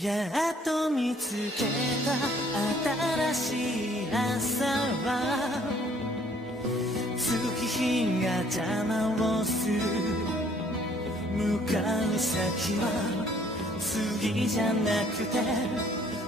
やっと見つけた新しい朝は月日が邪魔をする。向かう先は次じゃなくて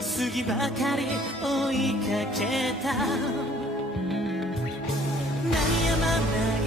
次ばかり追いかけた。鳴りやまない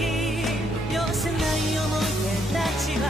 寄せない思い出たちは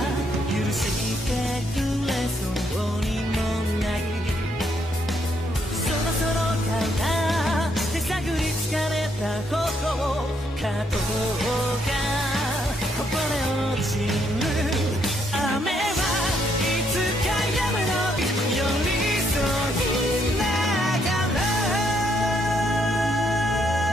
許してくれそう。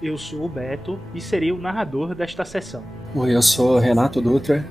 Eu sou o Beto e serei o narrador desta sessão. Oi, eu sou Renato Dutra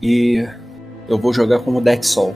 e eu vou jogar como deck Sol.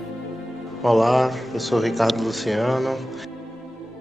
Olá, eu sou Ricardo Luciano.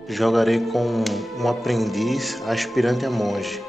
Jogarei com um aprendiz aspirante a monge.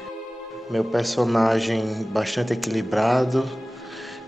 Meu personagem bastante equilibrado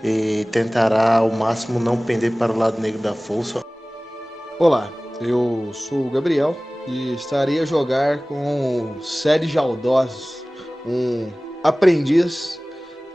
e tentará ao máximo não pender para o lado negro da força. Olá, eu sou o Gabriel e estarei a jogar com Sérgio Aldós, um aprendiz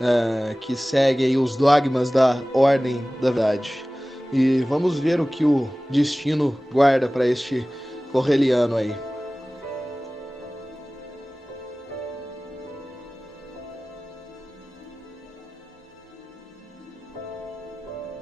eh, que segue os dogmas da Ordem da Verdade. E vamos ver o que o destino guarda para este correliano aí.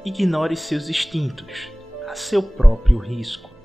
Ignore seus instintos, a seu próprio risco.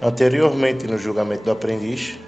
Anteriormente, no julgamento do aprendiz,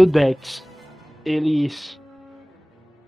o Dex, eles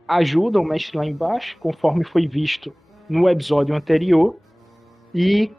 ajudam o mestre lá embaixo, conforme foi visto no episódio anterior, e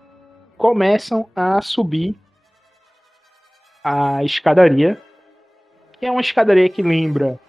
começam a subir a escadaria, que é uma escadaria que lembra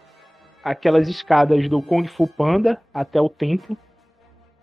aquelas escadas do Kung Fu Panda até o templo.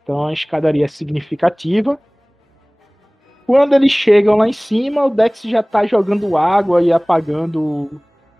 Então, é uma escadaria significativa. Quando eles chegam lá em cima, o Dex já está jogando água e apagando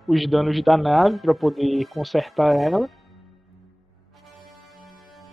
os danos da nave para poder consertar ela.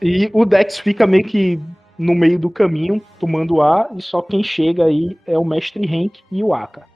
E o Dex fica meio que no meio do caminho, tomando ar, e só quem chega aí é o mestre Henk e o Aka.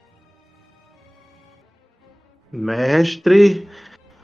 mestre,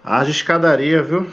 haja escadaria, viu?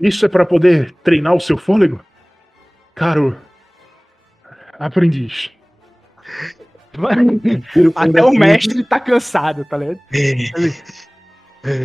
Isso é para poder treinar o seu fôlego? Caro aprendiz. Até o mestre tá cansado, tá ligado?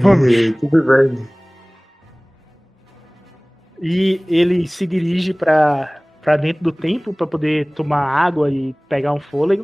Vamos. Tudo bem. E ele se dirige pra pra dentro do templo pra poder tomar água e pegar um fôlego.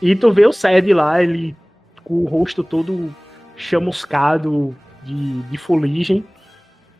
E tu vê o Sed lá, ele com o rosto todo chamuscado de, de fuligem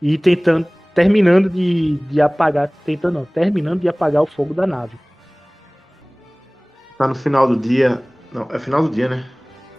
e tentando, terminando de, de apagar, tentando não, terminando de apagar o fogo da nave. Tá no final do dia. Não, é final do dia, né?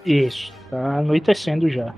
Isso, tá anoitecendo já.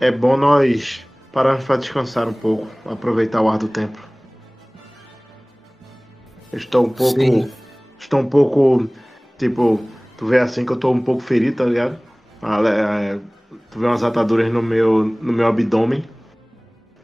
É bom nós pararmos para descansar um pouco, aproveitar o ar do templo. Estou um pouco. Sim. Estou um pouco. Tipo, tu vê assim que eu tô um pouco ferido, tá ligado? Ah, é, tu vê umas ataduras no meu, no meu abdômen.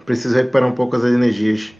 Preciso recuperar um pouco as energias.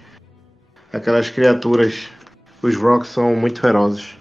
Aquelas criaturas, os rocks são muito ferozes.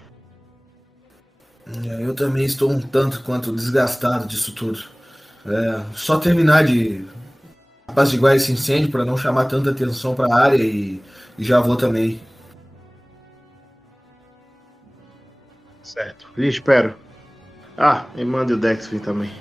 É, Eu também estou um tanto quanto desgastado disso tudo. É, só terminar de apaziguar esse incêndio para não chamar tanta atenção para a área e, e já vou também. Certo. E espero. Ah, e mande o Dex vir também.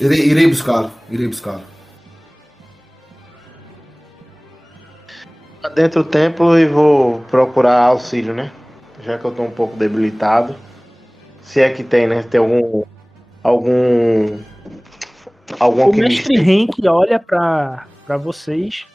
Irei, irei buscá-lo, irei buscá-lo. Dentro do templo e vou procurar auxílio, né? Já que eu tô um pouco debilitado. Se é que tem, né? Tem algum. Algum. Algum O mestre Henk olha pra pra vocês.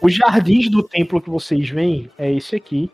Os jardins do templo que vocês veem é esse aqui.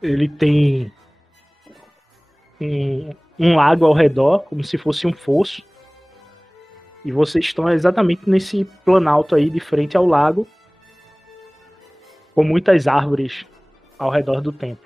Ele tem, tem um lago ao redor, como se fosse um fosso. E vocês estão exatamente nesse planalto aí de frente ao lago, com muitas árvores ao redor do templo.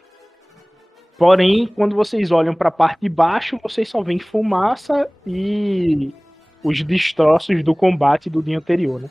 Porém, quando vocês olham para a parte de baixo, vocês só veem fumaça e os destroços do combate do dia anterior, né?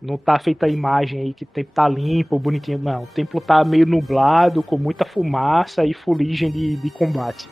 Não tá feita a imagem aí que o tempo tá limpo, bonitinho, não. O templo tá meio nublado, com muita fumaça e fuligem de, de combate.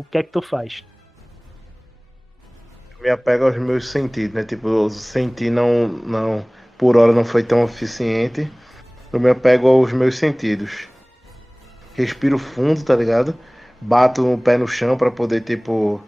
O que é que tu faz? me apego aos meus sentidos, né? Tipo, sentir não, não, por hora não foi tão eficiente. Eu me apego aos meus sentidos. Respiro fundo, tá ligado? Bato o pé no chão para poder, tipo,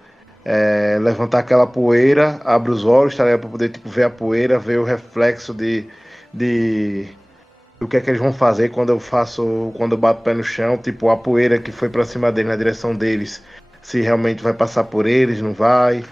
é, levantar aquela poeira, abro os olhos, tá ligado? Pra poder, tipo, ver a poeira, ver o reflexo de, de do que é que eles vão fazer quando eu faço, quando eu bato o pé no chão, tipo, a poeira que foi para cima deles, na direção deles, se realmente vai passar por eles, não vai.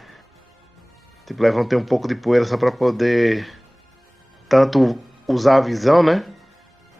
Tipo, levantei um pouco de poeira só para poder tanto usar a visão, né?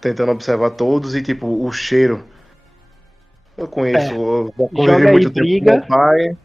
Tentando observar todos e tipo o cheiro. Eu conheço, É. eu Joga convivi aí, muito tempo briga. com meu pai.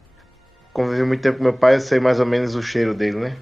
Convivi muito tempo com meu pai, eu sei mais ou menos o cheiro dele, né?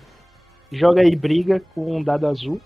Joga aí briga com um dado azul.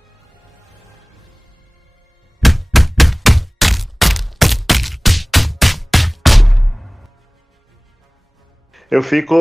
Eu fico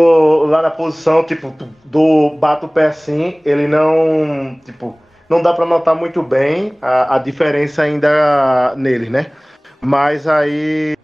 lá na posição, tipo, do bato o pé assim, ele não, tipo, não dá pra notar muito bem a, a diferença ainda nele, né? Mas aí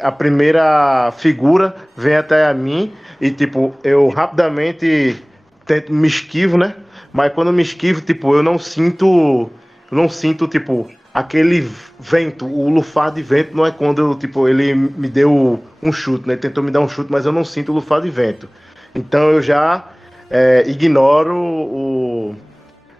a primeira figura vem até a mim e, tipo, eu rapidamente tento me esquivo, né? Mas quando me esquivo, tipo, eu não sinto, eu não sinto, tipo, aquele vento, o lufar de vento não é quando, tipo, ele me deu um chute, né? Tentou me dar um chute, mas eu não sinto o lufar de vento. Então eu já é, ignoro o.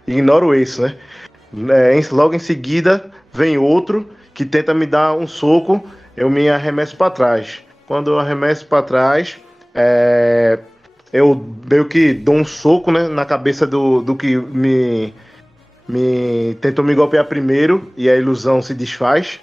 Ignoro isso, né? É, logo em seguida vem outro que tenta me dar um soco, eu me arremesso para trás. Quando eu arremesso para trás, é, eu meio que dou um soco né, na cabeça do, do que me, me tentou me golpear primeiro e a ilusão se desfaz.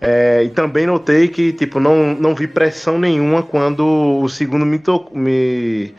É, e também notei que tipo não, não vi pressão nenhuma quando o segundo me, to me,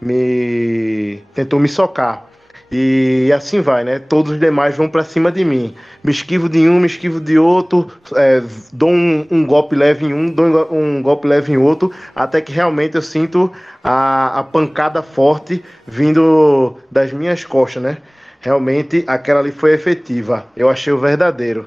me tentou me socar. E assim vai, né? Todos os demais vão pra cima de mim. Me esquivo de um, me esquivo de outro, é, dou um, um golpe leve em um, dou um um golpe leve em outro, até que realmente eu sinto a, a pancada forte vindo das minhas costas, né? Realmente aquela ali foi efetiva. Eu achei o verdadeiro.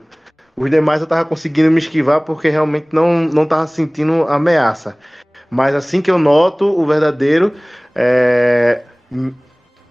Os demais eu tava conseguindo me esquivar porque realmente não, não tava sentindo ameaça. Mas assim que eu noto o verdadeiro, é,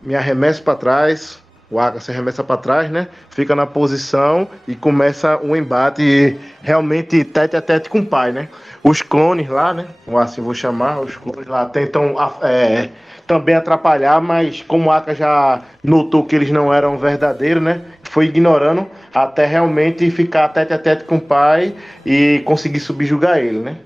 me arremesso para trás, o Aka se arremessa para trás, né? Fica na posição e começa um embate realmente tete a tete com o pai, né? Os clones lá, né? Assim vou chamar, os clones lá tentam é, também atrapalhar, mas como o Aka já notou que eles não eram verdadeiros, né? Foi ignorando até realmente ficar tete a tete com o pai e conseguir subjugar ele, né?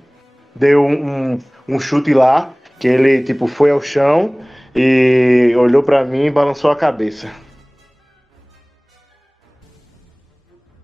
Deu um, um, chute lá, que ele tipo foi ao chão e olhou pra mim e balançou a cabeça.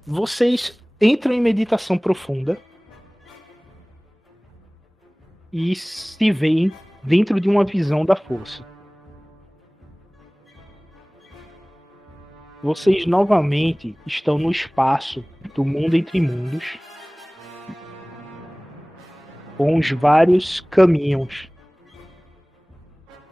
Vocês entram em meditação profunda e se veem dentro de uma visão da força. Vocês novamente estão no espaço do mundo entre mundos, com os vários caminhos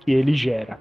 que ele gera.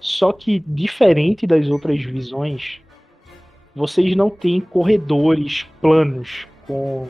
Só que diferente das outras visões, vocês não têm corredores planos com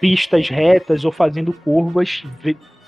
pistas retas ou fazendo curvas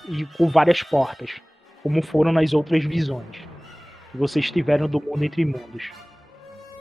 e com várias portas, como foram nas outras visões que vocês tiveram do mundo entre mundos.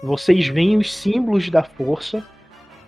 Vocês veem os símbolos da força,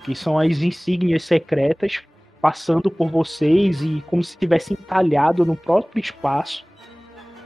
que são as insígnias secretas, passando por vocês e como se tivessem talhado no próprio espaço,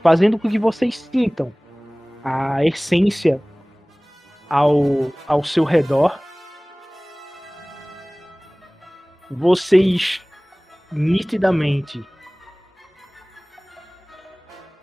fazendo com que vocês sintam a essência ao, ao seu redor. Vocês nitidamente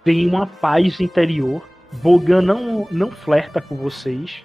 têm uma paz interior. Bogan não, não flerta com vocês,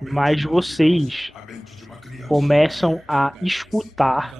mas vocês começam a escutar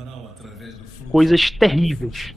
coisas terríveis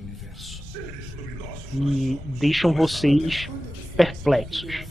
e deixam vocês perplexos.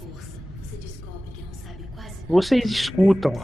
Vocês escutam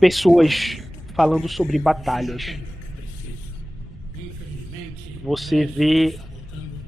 pessoas falando sobre batalhas. Você vê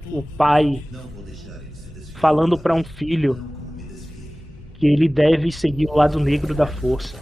o pai falando para um filho que ele deve seguir o lado negro da força,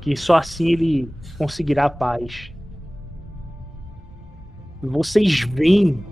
que só assim ele conseguirá a paz. Vocês veem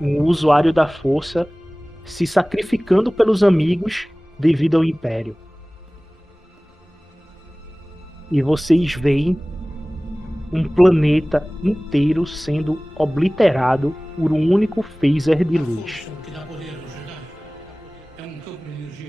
um usuário da força se sacrificando pelos amigos devido ao império. E vocês veem um planeta inteiro sendo obliterado por um único phaser de luz.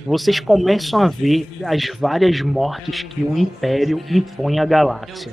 Vocês começam a ver as várias mortes que o Império impõe à galáxia.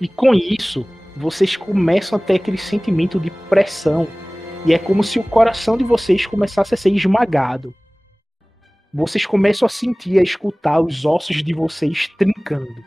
E com isso, vocês começam a ter aquele sentimento de pressão. E é como se o coração de vocês começasse a ser esmagado. Vocês começam a sentir, a escutar os ossos de vocês trincando.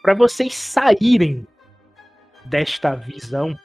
Para vocês saírem desta visão,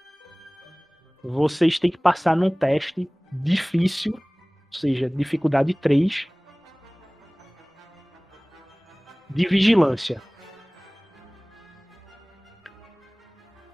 vocês têm que passar num teste difícil, ou seja, dificuldade 3 de vigilância.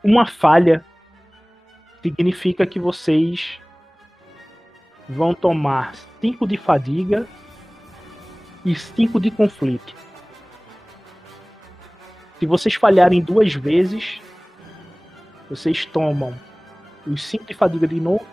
Uma falha significa que vocês vão tomar 5 de fadiga e 5 de conflito. Se vocês falharem duas vezes, vocês tomam os 5 de fadiga de novo,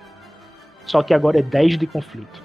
só que agora é 10 de conflito.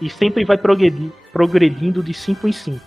E sempre vai progredir, progredindo de 5 em 5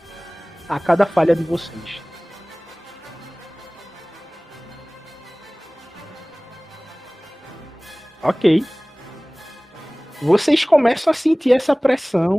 a cada falha de vocês. Ok. Vocês começam a sentir essa pressão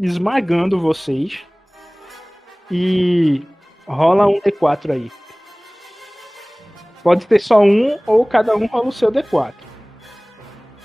esmagando vocês. E rola um D4 aí. Pode ter só um ou cada um rola o seu D4.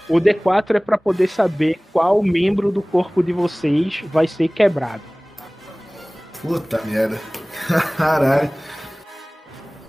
O D4 é para poder saber qual membro do corpo de vocês vai ser quebrado. Puta merda. Caralho.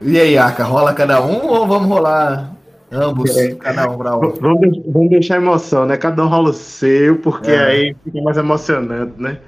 E aí, Aka, rola cada um ou vamos rolar ambos? É. Cada um pra um. Vamos, vamos deixar emoção, né? Cada um rola o seu, porque É. aí fica mais emocionante, né?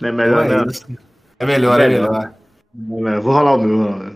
Não é melhor, Não é não. É melhor, é Melhor. Vou rolar o meu. rolar.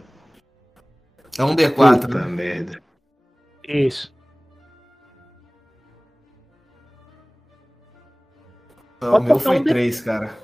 É um D4. Puta né? merda. Isso. Não, o meu foi um D- 3, cara.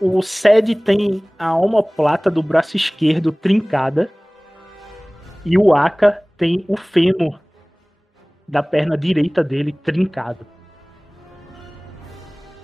O Sed tem a omoplata do braço esquerdo trincada. E o Aka tem o fêmur da perna direita dele trincado.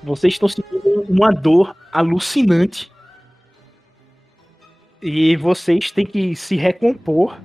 Vocês estão sentindo uma dor alucinante. E vocês têm que se recompor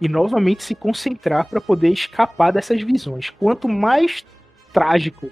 e novamente se concentrar para poder escapar dessas visões. Quanto mais trágico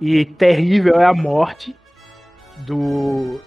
e terrível é a morte, do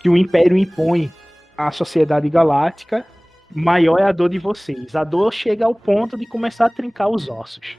que o Império impõe à sociedade galáctica, maior é a dor de vocês. A dor chega ao ponto de começar a trincar os ossos.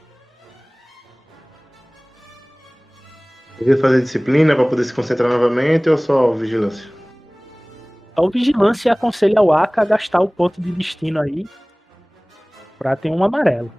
Devia fazer disciplina para poder se concentrar novamente ou só vigilância? A vigilância aconselha o Aka a gastar o ponto de destino aí pra ter um amarelo.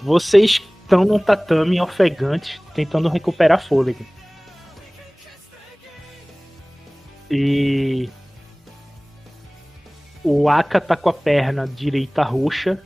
Vocês estão num tatame ofegante tentando recuperar fôlego. E o Aka tá com a perna direita roxa,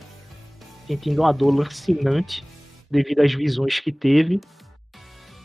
sentindo uma dor lancinante devido às visões que teve.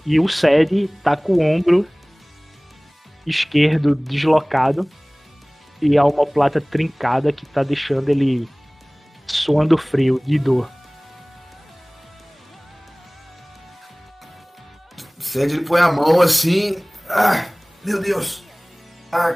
E o Sed tá com o ombro esquerdo deslocado e a omoplata trincada que tá deixando ele suando frio de dor. O Sed ele põe a mão assim. Ah, meu Deus. Ah,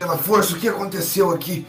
pela força, o que aconteceu aqui?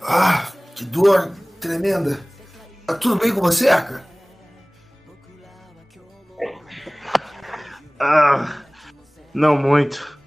Ah, que dor tremenda. Tá tudo bem com você, Aka? Ah, não muito.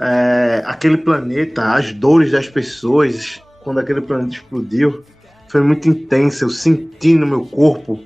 é, aquele planeta, as dores das pessoas, quando aquele planeta explodiu, foi muito intensa. Eu senti no meu corpo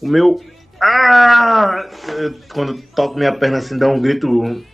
o meu. Ah! Quando toco minha perna assim, dá um grito,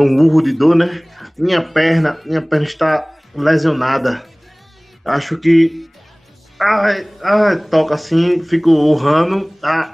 um urro de dor, né? Minha perna, minha perna está lesionada. Acho que. Ai, ai, toca assim, fico urrando. Ah,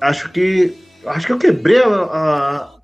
acho que. Acho que eu quebrei a, a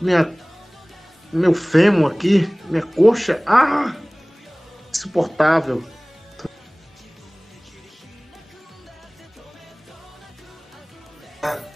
minha meu fêmur aqui, minha coxa. Ah! Insuportável.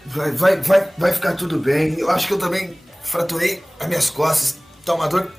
Vai, vai, vai, vai ficar tudo bem. Eu acho que eu também fraturei as minhas costas. Tá uma dor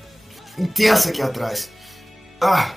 intensa aqui atrás. Ah!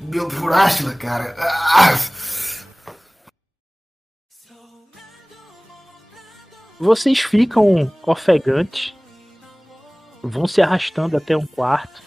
Meu furástula, cara. Ah! Vocês ficam ofegantes, vão se arrastando até um quarto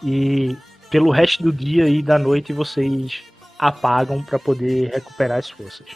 e pelo resto do dia e da noite vocês apagam para poder recuperar as forças.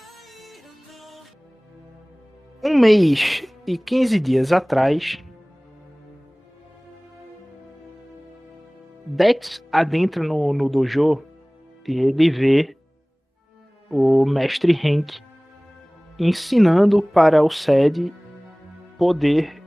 Um mês e 15 dias atrás, Dex adentra no, no dojo e ele vê o mestre Henk ensinando para o Sed poder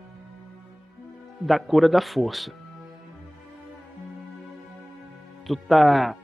da cura da força. Tu tá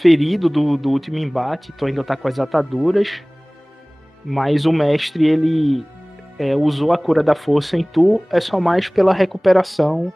ferido do, do último embate, tu ainda tá com as ataduras, mas o mestre ele é, usou a cura da força em tu, é só mais pela recuperação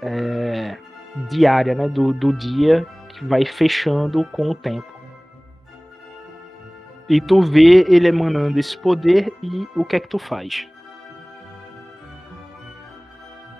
é, diária, né, do, do dia que vai fechando com o tempo. E tu vê ele emanando esse poder e o que é que tu faz?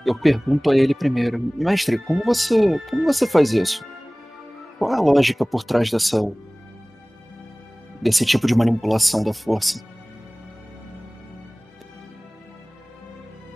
Eu pergunto a ele primeiro, mestre, como você, como você faz isso? Qual é a lógica por trás dessa desse tipo de manipulação da força?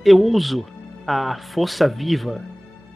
Eu uso a força viva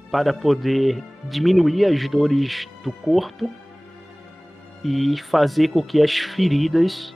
para poder diminuir as dores do corpo e fazer com que as feridas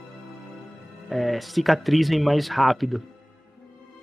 é, cicatrizem mais rápido.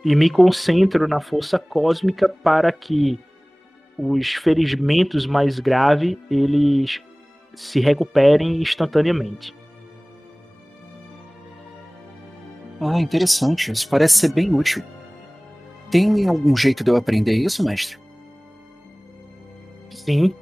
E me concentro na força cósmica para que os ferimentos mais graves eles se recuperem instantaneamente. Ah, interessante. Isso parece ser bem útil. Tem algum jeito de eu aprender isso, mestre? Sim.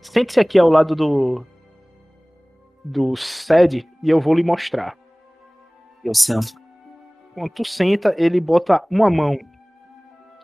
Sente-se aqui ao lado do do SED e eu vou lhe mostrar. Eu sento. Quando tu senta, ele bota uma mão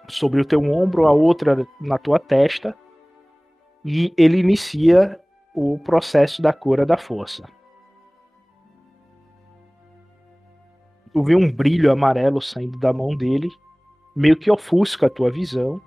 sobre o teu ombro, a outra na tua testa, e ele inicia o processo da cura da força. Tu vê um brilho amarelo saindo da mão dele, meio que ofusca a tua visão.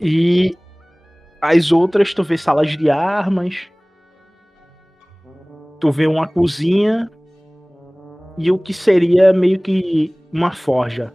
E as outras, tu vê salas de armas, tu vê uma cozinha e o que seria meio que uma forja.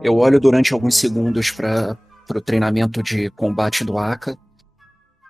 Eu olho durante alguns segundos para o treinamento de combate do Aka,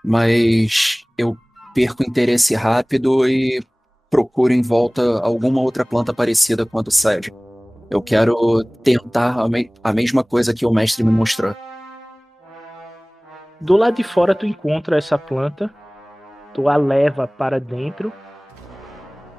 mas eu perco interesse rápido e procuro em volta alguma outra planta parecida com a do Sed. Eu quero tentar a, me a mesma coisa que o mestre me mostrou. Do lado de fora tu encontra essa planta, tu a leva para dentro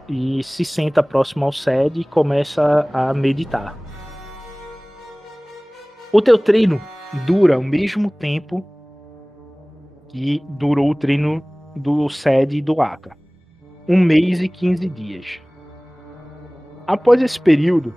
e se senta próximo ao sede e começa a meditar. O teu treino dura o mesmo tempo que durou o treino do sede e do Aka. Um mês e 15 dias. Após esse período,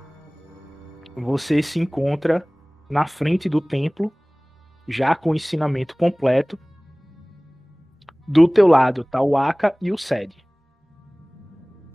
você se encontra na frente do templo já com o ensinamento completo. Do teu lado tá o Aka e o Sed.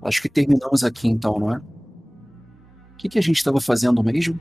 Acho que terminamos aqui então, não é? O que, que a gente estava fazendo mesmo?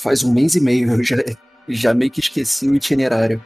Faz um mês e meio, eu já, já meio que esqueci o itinerário.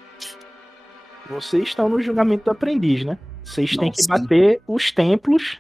Vocês estão no julgamento do aprendiz, né? Vocês têm que bater os templos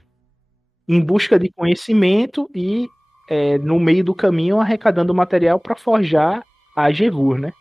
em busca de conhecimento e é, no meio do caminho arrecadando material para forjar a Gevur, né?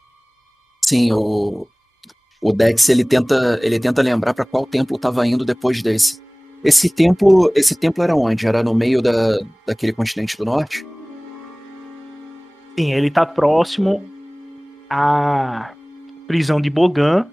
Sim, o, o Dex ele tenta, ele tenta lembrar para qual templo estava indo depois desse. Esse templo, esse templo era onde? Era no meio da, daquele continente do norte? Sim, ele tá próximo à prisão de Bogan,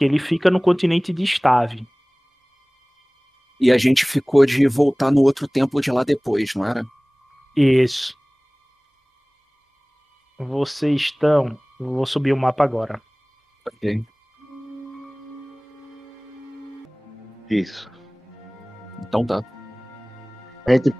que ele fica no continente de Stave. E a gente ficou de voltar no outro templo de lá depois, não era? Isso. Vocês estão. Vou subir o mapa agora. Ok. Isso. Então tá. A gente,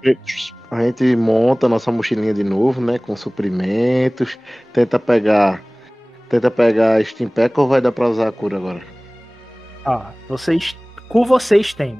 a gente monta nossa mochilinha de novo, né? Com suprimentos. Tenta pegar. Tenta pegar Steam Pack ou vai dar pra usar a cura agora? Ah, vocês. Com vocês tem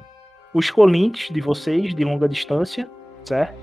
os colintes de vocês de longa distância, certo?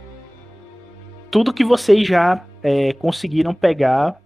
Tudo que vocês já é, conseguiram pegar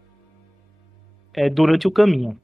é, durante o caminho.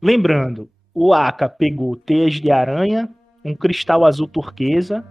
Lembrando, o Aka pegou teias de aranha, um cristal azul turquesa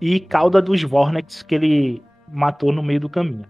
e cauda dos Vornex que ele matou no meio do caminho.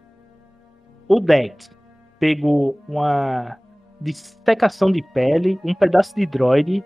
O Dex pegou uma dissecação de pele, um pedaço de droid,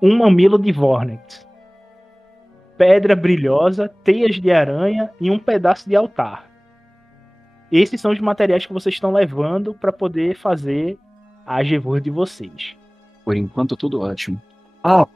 um mamilo de Vornex, pedra brilhosa, teias de aranha e um pedaço de altar. Esses são os materiais que vocês estão levando para poder fazer a Agevur de vocês. Por enquanto, tudo ótimo. Ah,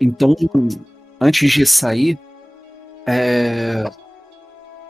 então, antes de sair, é,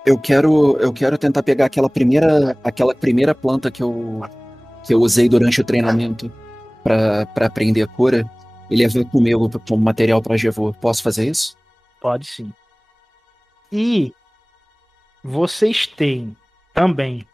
eu quero eu quero tentar pegar aquela primeira aquela primeira planta que eu que eu usei durante o treinamento para aprender a cura e levar comigo como material para Gevor. Posso fazer isso? Pode sim. E vocês têm também,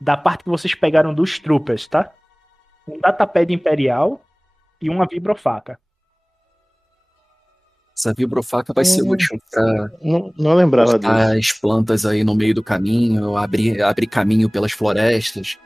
da parte que vocês pegaram dos troopers, tá? Um datapad imperial e uma vibrofaca. Essa vibrofaca vai ser Hum. útil para Não, não lembrava disso. as plantas aí no meio do caminho, abrir, abrir caminho pelas florestas.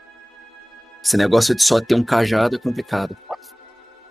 Esse negócio de só ter um cajado é complicado.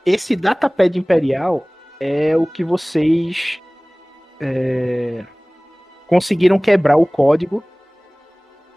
Esse datapad imperial é o que vocês é, conseguiram quebrar o código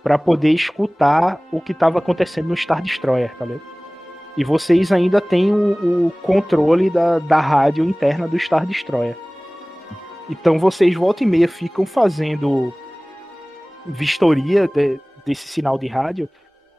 para poder escutar o que estava acontecendo no Star Destroyer, tá ligado? E vocês ainda têm o, o controle da, da rádio interna do Star Destroyer. Então vocês volta e meia ficam fazendo vistoria de- desse sinal de rádio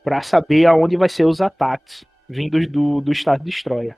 para saber aonde vai ser os ataques vindos do, do Star Destroyer.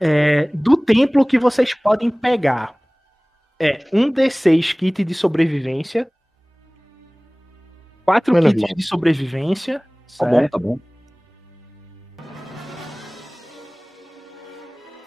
É, do templo que vocês podem pegar é um D6 kit de sobrevivência, quatro Menos kits de sobrevivência, Tá certo? bom, tá bom.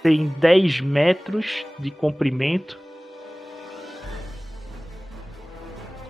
tem 10 metros de comprimento,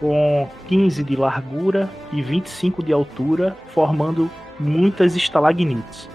com 15 de largura e 25 de altura, formando muitas estalagnites.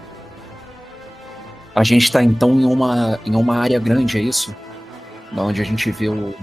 A gente tá então em uma, em uma área grande, é isso? Da onde a gente vê o,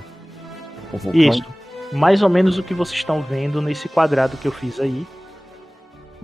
o vulcão. Isso. Mais ou menos o que vocês estão vendo nesse quadrado que eu fiz aí,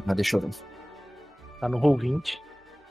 Ah, deixa eu ver. tá no roll 20.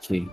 Ok.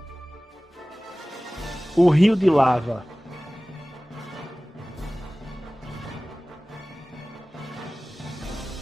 O rio de lava.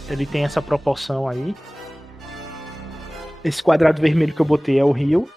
Ele tem essa proporção aí. Esse quadrado vermelho que eu botei é o rio.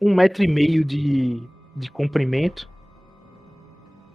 Um metro e meio de, de comprimento.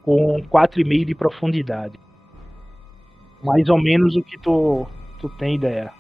Com quatro e meio de profundidade. Mais ou menos o que tu, tu tem ideia.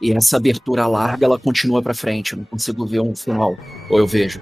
E essa abertura larga, ela continua pra frente. Eu não consigo ver um final. Ou eu vejo.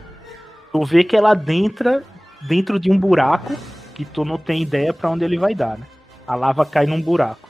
tu vê que ela adentra dentro de um buraco que tu não tem ideia pra onde ele vai dar, né? A lava cai num buraco.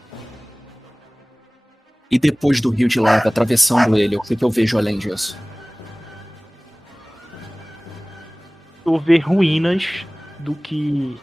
E depois do rio de lava, atravessando ele, o que, que eu vejo além disso? Tu vê ruínas do que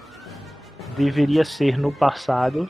deveria ser no passado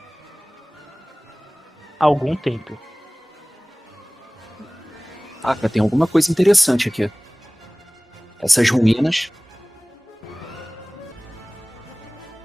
algum tempo. Ah, cara, tem alguma coisa interessante aqui. Essas ruínas.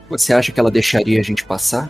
Você acha que ela deixaria a gente passar?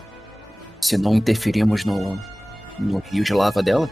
Se não interferirmos no, no rio de lava dela?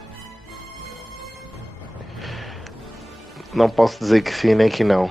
Não posso dizer que sim nem que não.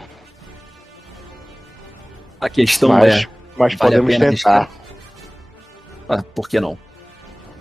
A questão Mas, é. mas vale podemos tentar. Ah, por que não?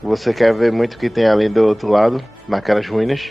Você quer ver muito o que tem ali do outro lado, naquelas ruínas?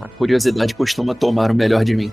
A curiosidade costuma tomar o melhor de mim.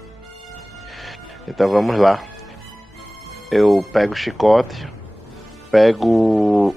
Então vamos lá. Eu pego o chicote, pego.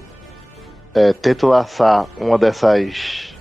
É, tento laçar uma dessas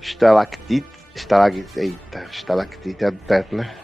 estalactites. Estalag... Eita, estalactite é do teto, né?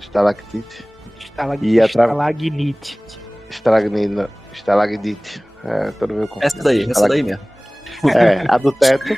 Estalactite. Estalag... E atra- Estalagnite. Estalagnina. Estalagdite. É, todo meu confuso. Essa daí, essa daí mesmo. É, a do teto.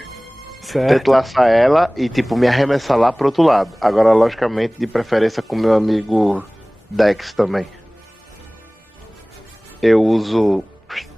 Certo. Tento laçar ela e, tipo, me arremessar lá pro outro lado. Agora, logicamente, de preferência com meu amigo Dex também. Eu uso.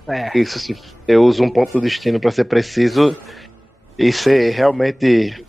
É. Isso sim. Eu uso um ponto de destino pra ser preciso e ser realmente.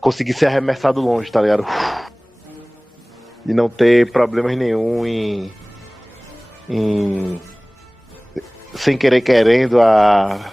Conseguir ser arremessado longe, tá ligado? E não ter problemas nenhum em. em. Sem querer querendo a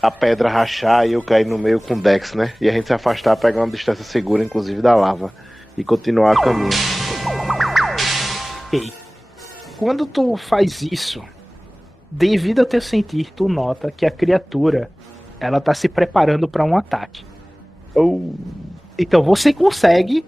a pedra rachar e eu cair no meio com o Dex, né? E a gente se afastar, pegar uma distância segura, inclusive da lava, e continuar o caminho. Ok. Quando tu faz isso, devido ao teu sentir, tu nota que a criatura ela tá se preparando para um ataque. Então você consegue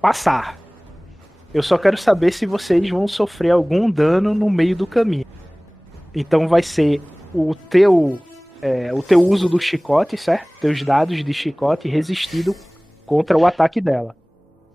passar. Eu só quero saber se vocês vão sofrer algum dano no meio do caminho. Então vai ser o teu é, o teu uso do chicote, certo? Teus dados de chicote resistido contra o ataque dela.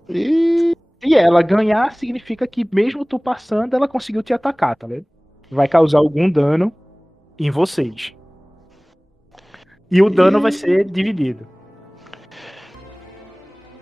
E Se ela ganhar, significa que mesmo tu passando, ela conseguiu te atacar, tá vendo? Vai causar algum dano em vocês. E o dano vai ser dividido.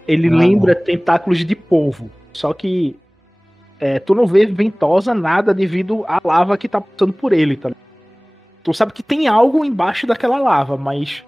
Ele Ah. lembra tentáculos de polvo. Só que é, tu não vê ventosa nada devido à lava que tá passando por ele, tá ligado? Tu sabe que tem algo embaixo daquela lava, mas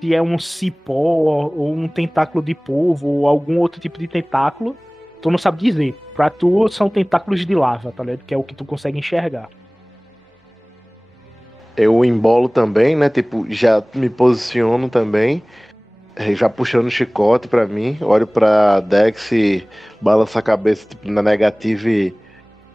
se é um cipó ou um tentáculo de polvo ou algum outro tipo de tentáculo, tu não sabe dizer. Pra tu são tentáculos de lava, tá ligado? Que é o que tu consegue enxergar. eu embolo também, né? Tipo, já me posiciono também, eh, já puxando o chicote pra mim, olho pra Dex e balanço a cabeça tipo, na negativa e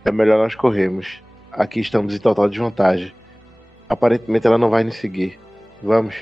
é melhor nós corrermos. Aqui estamos em total desvantagem. Aparentemente ela não vai nos seguir. Vamos.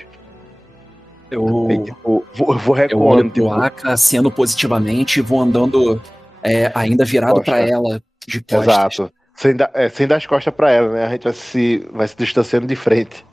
Eu, E, tipo, vou, vou eu olho recuando, pro tipo, Aka, positivamente e vou andando é, ainda virado pra ela de costas. Exato. Sem dar, é, sem dar as costas pra ela, né? A gente vai se, vai se distanciando de frente.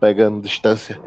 Pegando distância.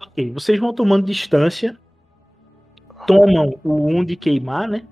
Ok, vocês vão tomando distância. Tomam o 1 de queimar, né?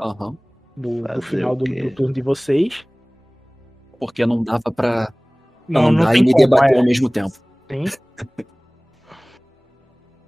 Aham. Do, do final do, do turno de vocês. Porque não dava pra Não, não tem e me como, debater é. ao mesmo tempo. Sim.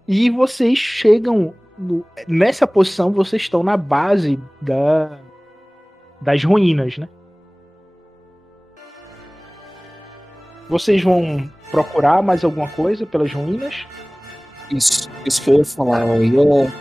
E vocês chegam no- nessa posição, vocês estão na base da das ruínas, né? Vocês vão procurar mais alguma coisa pelas ruínas? Isso, isso que eu ia falar. Eu ia,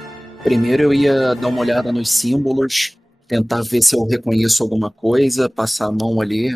primeiro eu ia dar uma olhada nos símbolos, tentar ver se eu reconheço alguma coisa, passar a mão ali.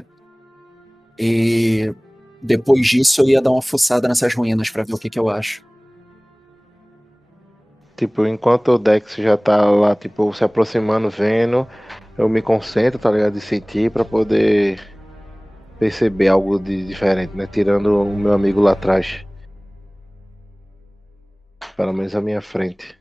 E depois disso eu ia dar uma fuçada nessas ruínas pra ver o que, que eu acho. Tipo, enquanto o Dex já tá lá, tipo, se aproximando, vendo, eu me concentro, tá ligado? De sentir pra poder perceber algo de diferente, né? Tirando o meu amigo lá atrás. Pelo menos à minha frente.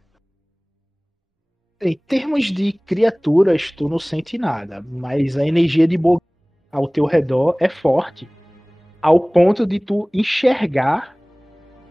Em termos de criaturas, tu não sente nada, mas a energia de Bo ao teu redor é forte, ao ponto de tu enxergar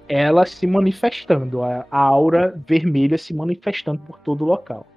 ela se manifestando, a, a aura vermelha se manifestando por todo o local.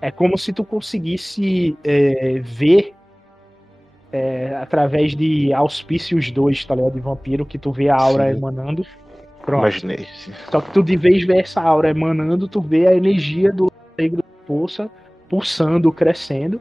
É como se tu conseguisse é, ver é, através de auspícios 2, tá ligado? De vampiro, que tu vê a aura Sim. emanando. Pronto. Imaginei. Só que tu, de vez ver essa aura emanando, tu vê a energia do negro da força pulsando, crescendo.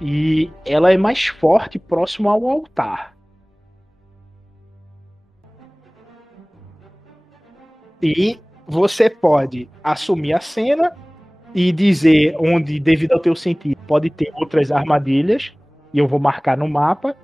E ela é mais forte próximo ao altar. E você pode assumir a cena e dizer onde, devido ao teu sentido, pode ter outras armadilhas. E eu vou marcar no mapa.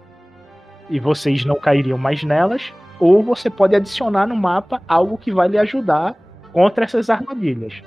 E vocês não cairiam mais nelas ou você pode adicionar no mapa algo que vai lhe ajudar contra essas armadilhas.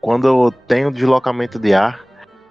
Quando eu tenho deslocamento de ar,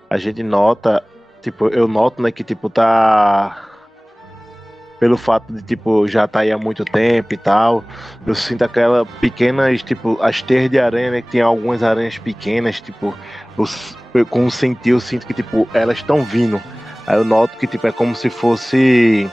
a gente nota, tipo, eu noto, né, que tipo tá pelo fato de, tipo, já tá aí há muito tempo e tal. Eu sinto aquela pequenas, tipo, as teias de aranha, né? Que tem algumas aranhas pequenas, tipo, os, com o sentir, eu sinto que, tipo, elas estão vindo. Aí eu noto que, tipo, é como se fosse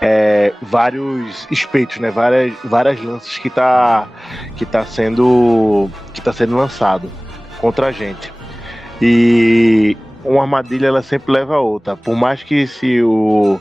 é, vários espeitos, né? Várias, várias lanças que tá, que tá sendo que tá sendo lançado contra a gente. E uma armadilha ela sempre leva a outra. Por mais que se o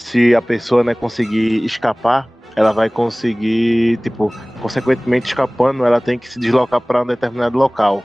se a pessoa né, conseguir escapar, ela vai conseguir, tipo, consequentemente escapando, ela tem que se deslocar para um determinado local.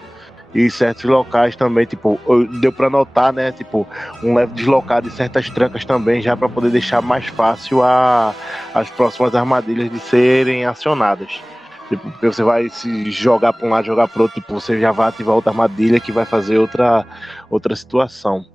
E certos locais também, tipo, deu para notar, né, tipo, um leve deslocado em certas trancas também, já para poder deixar mais fácil a, as próximas armadilhas de serem acionadas. Tipo, porque você vai se jogar para um lado, jogar para outro, tipo, você já vai ativar outra armadilha que vai fazer outra, outra situação.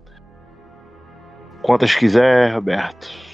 Quantas quiser, Roberto.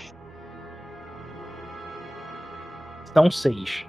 São seis.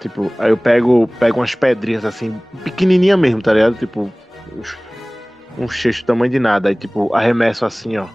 Tipo, aí eu pego, pego umas pedrinhas assim, pequenininha mesmo, tá ligado? Tipo, um cheiro tamanho de nada. Aí, tipo, arremesso assim, ó.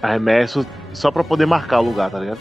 Arremesso só pra poder marcar o lugar, tá ligado?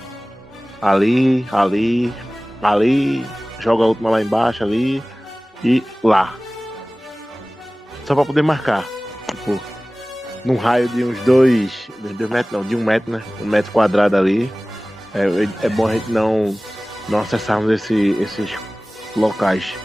Ali, ali, ali. Joga a última lá embaixo, ali. E lá. Só pra poder marcar. Tipo, num raio de uns dois. Dois metros não, de um metro, né? Um metro quadrado ali. É, é bom a gente não, não acessarmos esse, esses locais.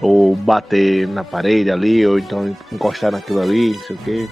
Ou bater na parede ali, ou então encostar naquilo ali, não sei o quê.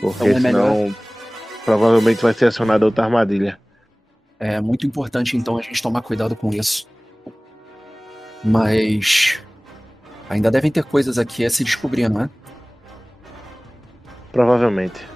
Porque Então é senão melhor. provavelmente vai ser acionada outra armadilha. É muito importante, então, a gente tomar cuidado com isso. Mas. Ainda devem ter coisas aqui a se descobrir, não é? Provavelmente.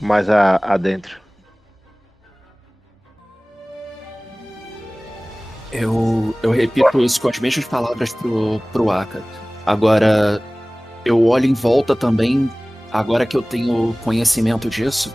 Mais a, adentro. Eu, eu repito isso com as mesmas palavras pro, pro Aka. Agora, eu olho em volta também, agora que eu tenho conhecimento disso,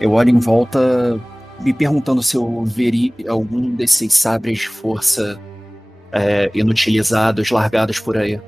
eu olho em volta me perguntando se eu veria algum desses sabres de força é, inutilizados, largados por aí.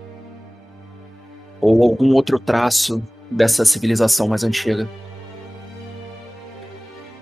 Ou algum outro traço dessa civilização mais antiga.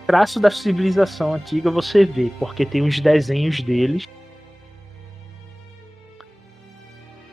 Traço da civilização antiga você vê, porque tem os desenhos deles.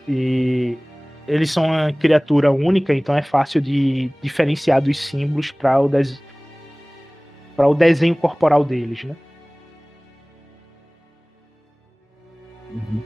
E eles são uma criatura única, então é fácil de diferenciar dos símbolos para o, des... o desenho corporal deles, né? Uhum.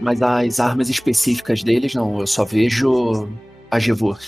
Mas as armas específicas deles, não, eu só vejo a Gevur.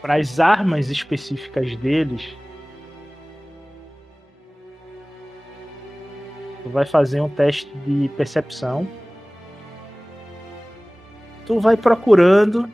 Para as armas específicas deles, tu vai fazer um teste de percepção. Tu vai procurando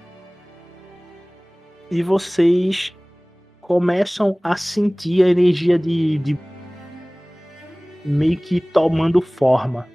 e vocês começam a sentir a energia de, de meio que tomando forma.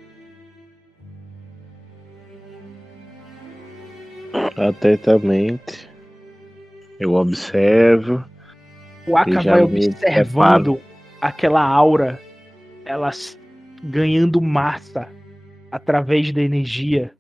Atentamente. Eu observo. O Aka vai observando aquela aura, ela ganhando massa através da energia.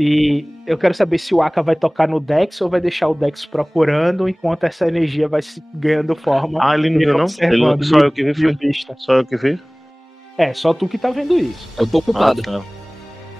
E eu quero saber se o Aka vai tocar no Dex ou vai deixar o Dex procurando enquanto essa energia vai se ganhando forma. Ah, ele não Ele viu, não? Ele não- só eu que vi, foi? vista. Só eu que vi? É, só tu que tá vendo isso. Eu tô Ah, ocupado. tá.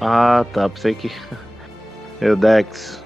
Ah, tá. Pensei que. Eu, Dex.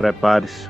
Prepare-se.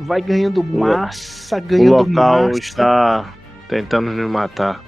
Vai ganhando massa, O ganhando local massa. está tentando me matar.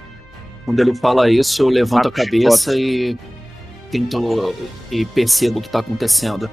Quando ele fala isso, eu levanto a Marcos cabeça Fox. e tento e percebo o que tá acontecendo.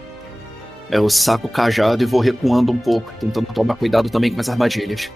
Eu saco o cajado e vou recuando um pouco, tentando tomar cuidado também com as armadilhas.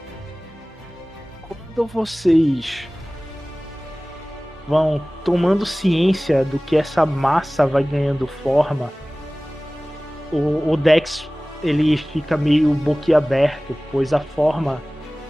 quando vocês vão tomando ciência do que essa massa vai ganhando forma, o, o Dex ele fica meio boquiaberto, pois a forma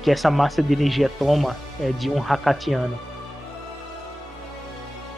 que essa massa de energia toma é de um Hakatiano.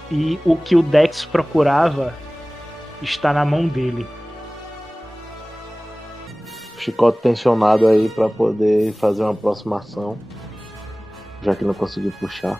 E o que o Dex procurava está na mão dele. Chicote tensionado aí pra poder fazer uma aproximação. Já que não conseguiu puxar.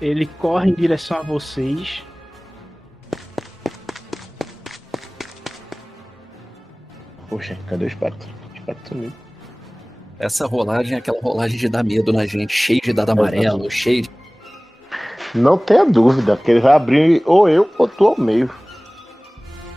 Ele corre em direção a vocês. Poxa, cadê o espectro sumiu. Essa rolagem é aquela rolagem de dar medo na gente, cheio de dado amarelo, cheio de. Não tenha dúvida que ele vai abrir ou eu ou tu ao meio.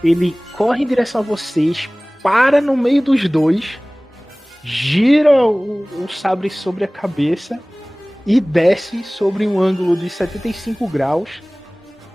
Ele corre em direção a vocês, para no meio dos dois, gira o, o sabre sobre a cabeça e desce sobre um ângulo de 75 graus,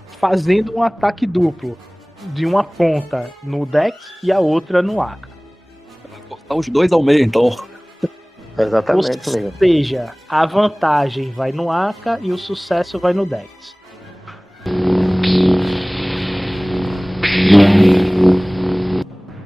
fazendo um ataque duplo. De uma ponta no Dex e a outra no Aka. Cortar os dois ao meio, então. Exatamente, Ou seja, a vantagem vai no Aka e o sucesso vai no Dex.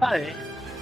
Ah, é.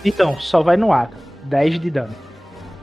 Então, só vai no Aka. 10 de dano.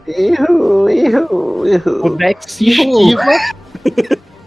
Erro, erro, O erro. Dex se esquiva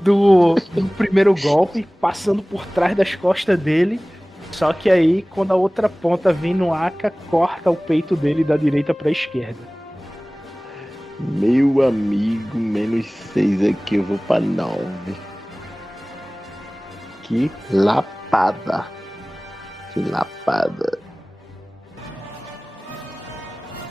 do, do primeiro golpe, passando por trás das costas dele. Só que aí, quando a outra ponta vem no Aka, corta o peito dele da direita pra esquerda. Meu amigo, menos 6 aqui, eu vou pra 9. Que lapada. Que lapada.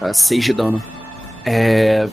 Tá, 6 de dano. É...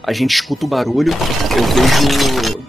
A gente escuta o barulho, eu vejo.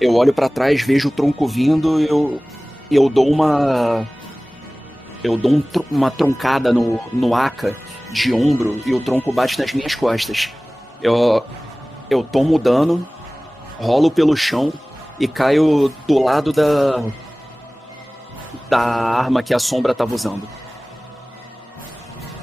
Eu olho pra trás, vejo o tronco vindo e eu, eu dou uma. Eu dou um uma troncada no, no Aka de ombro e o tronco bate nas minhas costas. Eu, eu tomo dano, rolo pelo chão e caio do lado da. da arma que a sombra tava usando.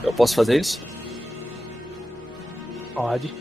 Eu posso fazer isso? Pode.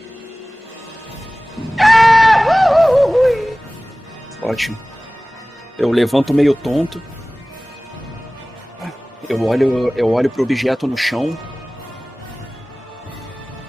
Ótimo. Eu levanto meio tonto. Eu olho, eu olho pro objeto no chão.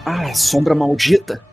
Ah, sombra maldita.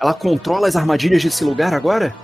Ela controla as armadilhas desse lugar agora?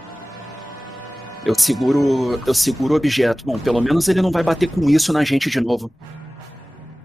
Eu seguro, eu seguro o objeto. Bom, pelo menos ele não vai bater com isso na gente de novo.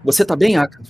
Você tá bem, Aka?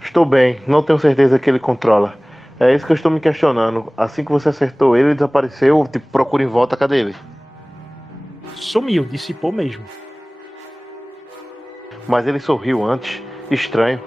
Estou bem, não tenho certeza que ele controla. É isso que eu estou me questionando. Assim que você acertou ele, ele desapareceu, tipo, procura em volta, cadê ele? Sumiu, dissipou mesmo. Mas ele sorriu antes. Estranho.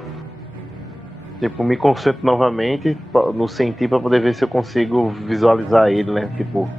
Tipo, me concentro novamente no sentir para poder ver se eu consigo visualizar ele, né? Tipo,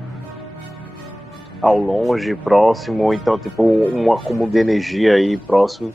ao longe, próximo, ou então, tipo, um acúmulo de energia aí próximo.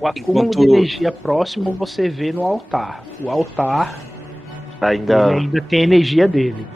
O acúmulo Enquanto- de energia próximo você vê no altar. O altar Ainda. ainda tem energia dele.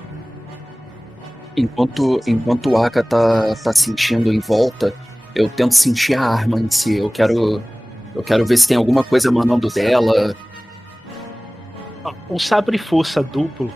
Enquanto, enquanto o Aka tá, tá sentindo em volta, eu tento sentir a arma em si. Eu quero, eu quero ver se tem alguma coisa emanando dela. O sabre força duplo,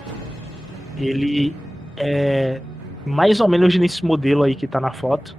ele é mais ou menos nesse modelo aí que tá na foto.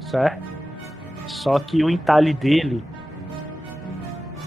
Certo? Só que o entalhe dele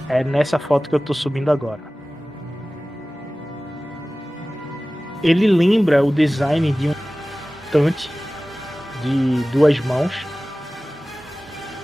é nessa foto que eu tô subindo agora. Ele lembra o design de um tante de duas mãos.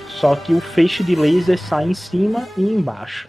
Só que o feixe de laser sai em cima e embaixo.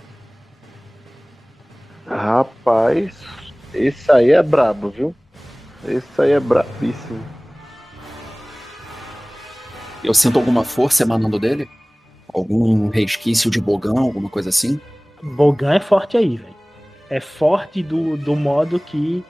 Rapaz, esse aí é brabo, viu? Esse aí é brabíssimo. Eu sinto alguma força emanando dele? Algum resquício de bogão, alguma coisa assim? Bogan é forte aí, velho. É forte do, do modo que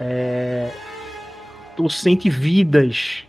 é, tu sente vidas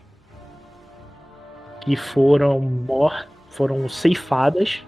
que foram mor foram ceifadas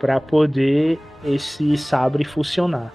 para poder esse sabre funcionar.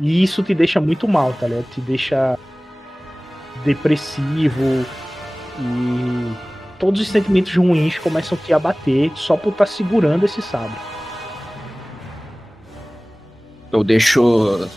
E isso te deixa muito mal, tá ligado? Te deixa depressivo e todos os sentimentos ruins começam a te abater só por estar segurando esse sabre. Eu deixo.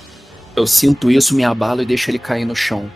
Eu sinto isso, me abalo e deixo ele cair no chão.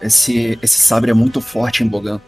Esse, esse sabre é muito forte em Bogan.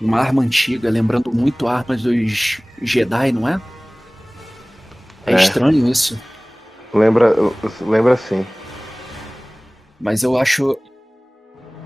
Uma arma antiga, lembrando muito armas dos Jedi, não é? É, É. estranho isso. Lembra, lembra sim. Mas eu acho.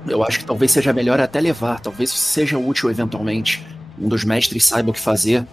Eu acho que talvez seja melhor até levar. Talvez seja útil eventualmente. Um dos mestres saiba o que fazer.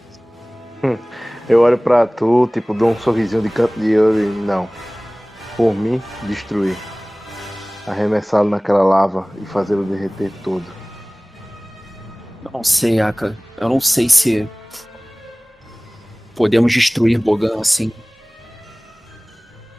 Eu olho pra tu, tipo, dou um sorrisinho de canto de olho e não. Por mim, destruir. Arremessá-lo naquela lava e fazê-lo derreter todo. Não sei, Aka. Eu não sei se. podemos destruir Bogan assim.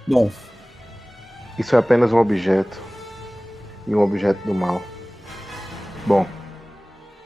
Bom, Isso é apenas um objeto. E um objeto do mal. Bom,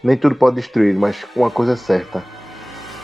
nem tudo pode destruir, mas uma coisa é certa.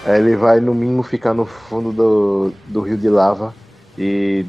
Ele vai no mínimo ficar no fundo do, do rio de lava e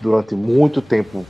durante muito tempo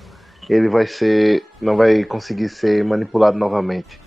ele vai ser. não vai conseguir ser manipulado novamente.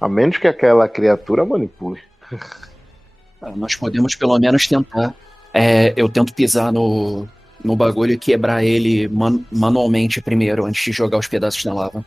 A menos que aquela criatura manipule. nós podemos pelo menos tentar. É, eu tento pisar no, no bagulho e quebrar ele man- manualmente primeiro, antes de jogar os pedaços na lava.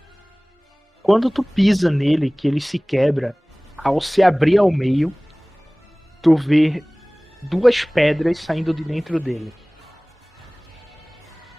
Quando tu pisa nele, que ele se quebra, ao se abrir ao meio, tu vê duas pedras saindo de dentro dele.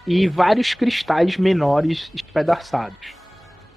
E vários cristais menores espedaçados.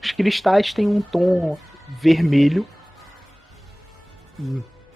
Os cristais têm um tom vermelho,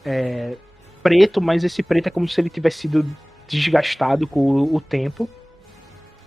é, preto, mas esse preto é como se ele tivesse sido desgastado com o, o tempo.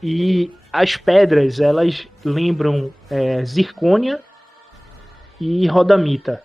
E as pedras, elas lembram é, zircônia e rodamita.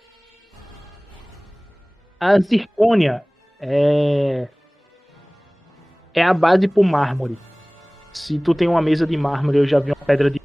A zircônia é, é a base pro mármore. Se tu tem uma mesa de mármore, eu já vi uma pedra de.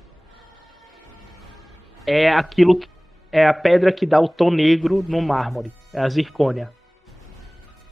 É aquilo que. É a pedra que dá o tom negro no mármore. É a zircônia.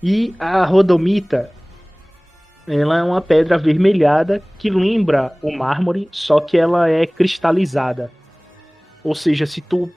E a rodomita, ela é uma pedra avermelhada que lembra o mármore, só que ela é cristalizada. Ou seja, se tu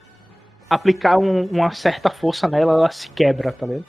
aplicar um- uma certa força nela, ela se quebra, tá vendo?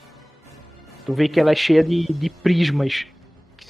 Tu vê que ela é cheia de, de prismas,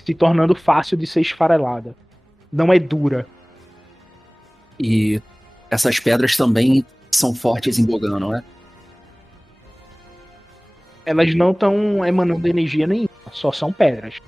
se tornando fácil de ser esfarelada. Não é dura. E essas pedras também são fortes em Bogan, não é? Elas não estão emanando energia nenhuma, só são pedras.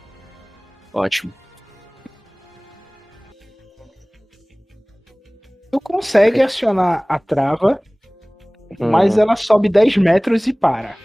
Ótimo. Tu consegue acionar a trava, Hum. mas ela sobe 10 metros e para.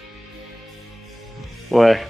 Ué.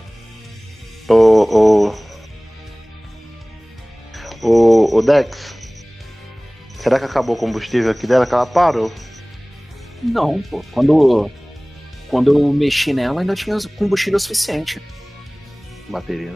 O. O. O, o Dex. Será que acabou o combustível aqui dela? Que ela parou. Não, pô. Quando, quando eu mexi nela, ainda tinha combustível suficiente. Bateria.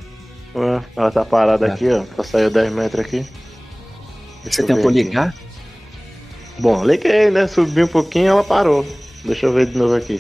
Ué, ela tá parada É. aqui, ó. Ela saiu 10 metros aqui. Deixa Você tentou aqui. ligar? Bom, liguei, né? Subi um pouquinho ela parou. Deixa eu ver de novo aqui.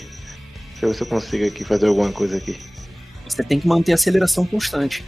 Deixa eu ver se eu consigo aqui fazer alguma coisa aqui. Você tem que manter a aceleração constante.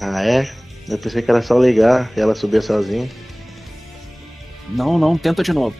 Ah, é? Eu pensei que era só ligar e ela subia sozinha. Não, não, tenta de novo.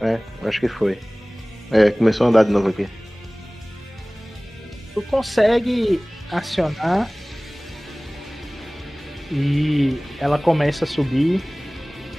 É, acho que foi. É, começou a andar de novo aqui. Tu consegue acionar e ela começa a subir,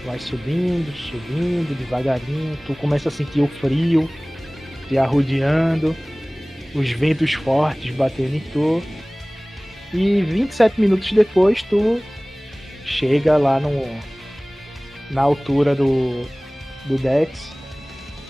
vai subindo, subindo devagarinho. Tu começa a sentir o frio te arrodeando, os ventos fortes batendo em tu. E 27 minutos depois tu chega lá no na altura do do Dex.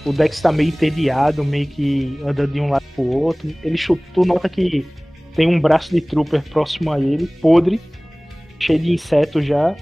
O Dex tá meio entediado, meio que andando de um lado pro outro. Ele chuta, tu nota que tem um braço de trooper próximo a ele, podre, cheio de inseto já.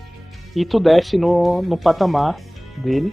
E tu desce no, no patamar dele,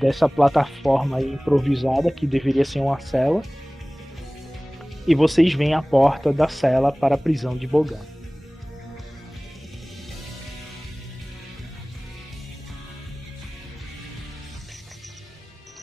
dessa plataforma improvisada, que deveria ser uma cela. E vocês veem a porta da cela para a prisão de Bogan.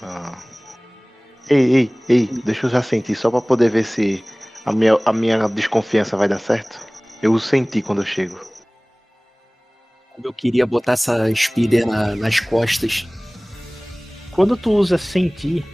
Ah. Ei, ei, ei, deixa eu já sentir, só pra poder ver se a minha, a minha desconfiança vai dar certo. Eu senti quando eu chego. Eu queria botar essa speeder na- nas costas. Quando tu usa sentir,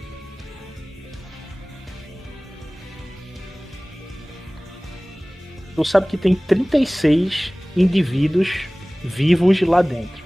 tu sabe que tem 36 indivíduos vivos lá dentro.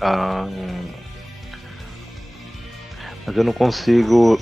Ah, mas eu não consigo.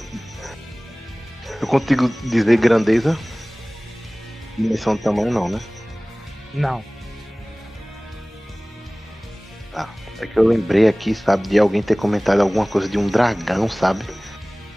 Eu consigo dizer grandeza? Dimensão do tamanho não, né? Não. É que eu lembrei aqui, sabe, de alguém ter comentado alguma coisa de um dragão, sabe?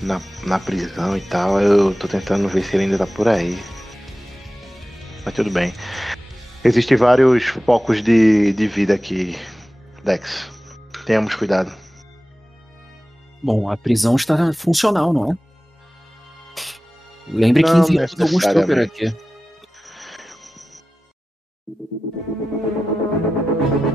Na, na prisão e tal. Eu tô tentando ver se ele ainda tá por aí. Mas tudo bem. Existem vários focos de, de vida aqui, Dex. Tenhamos cuidado. Bom, a prisão está funcional, não é? Lembre que Não enviamos alguns trooper aqui.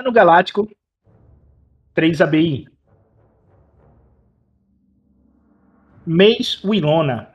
Ano Galáctico 3 ABI. Mês Wilona.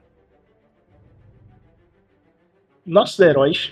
Nossos heróis,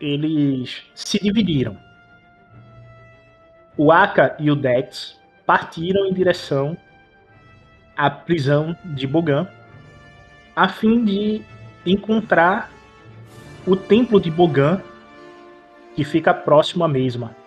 eles se dividiram. O Aka e o Dex partiram em direção à prisão de Bogan, a fim de encontrar o templo de Bogan, que fica próximo à mesma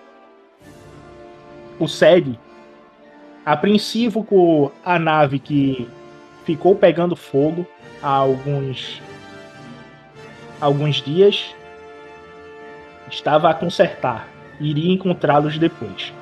o SED, apreensivo com a nave que ficou pegando fogo há alguns, alguns dias, estava a consertar. Iria encontrá-los depois.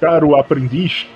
Caro aprendiz,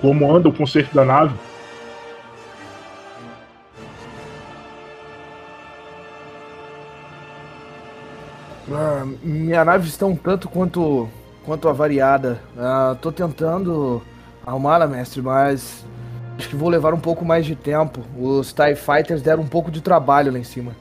como anda o conserto da nave? Ah, minha nave está um tanto quanto, quanto avariada. Ah, tô tentando arrumá-la, mestre, mas acho que vou levar um pouco mais de tempo. Os TIE Fighters deram um pouco de trabalho lá em cima.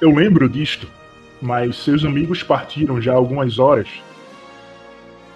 Eu lembro disto, mas seus amigos partiram já há algumas horas.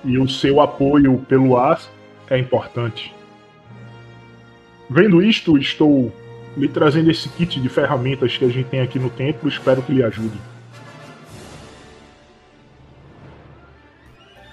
E o seu apoio pelo ar é importante. Vendo isto, estou lhe trazendo esse kit de ferramentas que a gente tem aqui no templo. Espero que lhe ajude.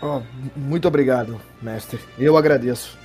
Oh, muito obrigado, mestre. Eu agradeço.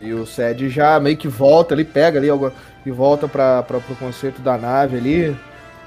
E o Sed já meio que volta ali, pega ali algo- e volta para o concerto da nave ali,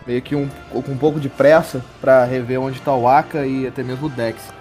meio que um, com um pouco de pressa para rever onde tá o Aka e até mesmo o Dex.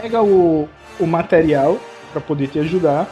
Pega o, o material para poder te ajudar.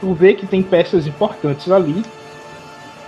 Tu vê que tem peças importantes ali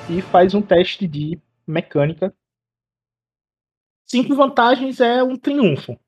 e faz um teste de mecânica. Cinco vantagens é um triunfo.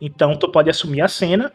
Então tu pode assumir a cena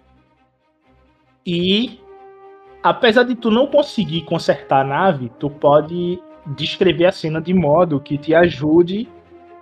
e apesar de tu não conseguir consertar a nave, tu pode descrever a cena de modo que te ajude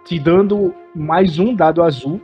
te dando mais um dado azul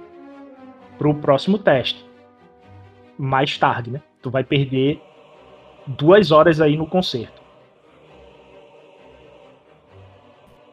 pro próximo teste. Mais tarde, né? Tu vai perder duas horas aí no concerto.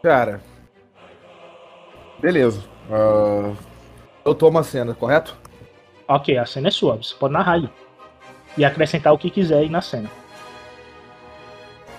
Cara. Beleza. Ah, eu tomo a cena, correto? Ok, a cena é sua, você pode narrar aí. E acrescentar o que quiser aí na cena.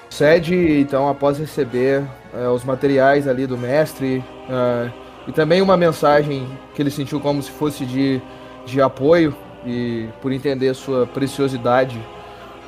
Sede, então, após receber eh, os materiais ali do mestre ah, e também uma mensagem que ele sentiu como se fosse de, de apoio e por entender sua preciosidade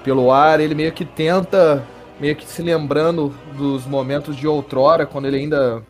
pelo ar, ele meio que tenta, meio que se lembrando dos momentos de outrora, quando ele ainda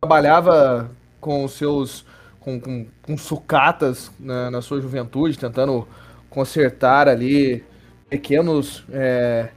trabalhava com os seus com, com, com sucatas na, na sua juventude, tentando consertar ali pequenos é,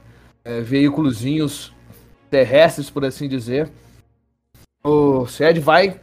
é, veículozinhos terrestres, por assim dizer. O Sed vai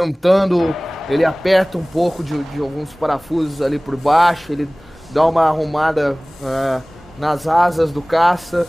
tentando, ele aperta um pouco de, de alguns parafusos ali por baixo, ele dá uma arrumada ah, nas asas do caça.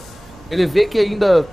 Ele vê que ainda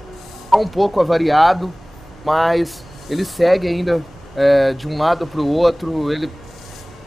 tá um pouco avariado, mas ele segue ainda é, de um lado para o outro. Ele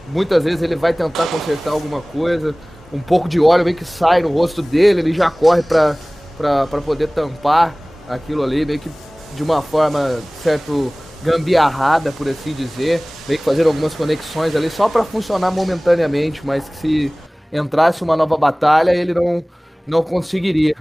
muitas vezes ele vai tentar consertar alguma coisa, um pouco de óleo meio que sai no rosto dele, ele já corre para para poder tampar aquilo ali, meio que de uma forma certo gambiarrada, por assim dizer, meio que fazendo algumas conexões ali só para funcionar momentaneamente, mas que se entrasse uma nova batalha, ele não não conseguiria.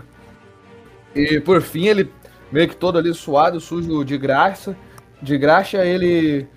E por fim, ele meio que todo ali suado, sujo de graça, de graxa, ele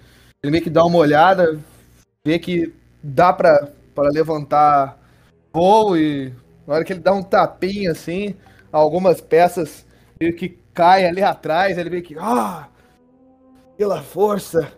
ele meio que dá uma olhada, vê que dá pra, pra levantar voo e na hora que ele dá um tapinha assim, algumas peças meio que caem ali atrás, ele meio que, ah, pela força,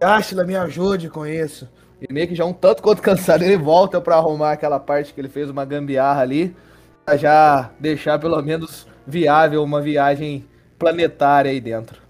Ashla me ajude com isso. E meio que já um tanto quanto cansado, ele volta pra arrumar aquela parte que ele fez uma gambiarra ali, pra já deixar pelo menos viável uma viagem planetária aí dentro.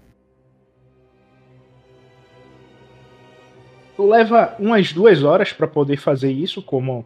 Tu leva umas duas horas para poder fazer isso, como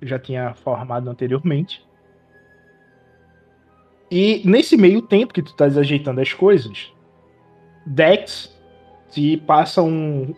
eu já tinha formado anteriormente. E nesse meio tempo que tu tá ajeitando as coisas, Dex te passa um,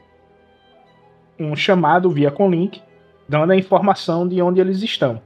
um chamado via Conlink, dando a informação de onde eles estão.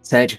Sério.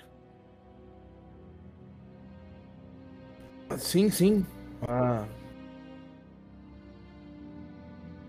Sim, sim. Ah,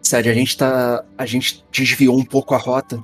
Sério, a gente tá. A gente desviou um pouco a rota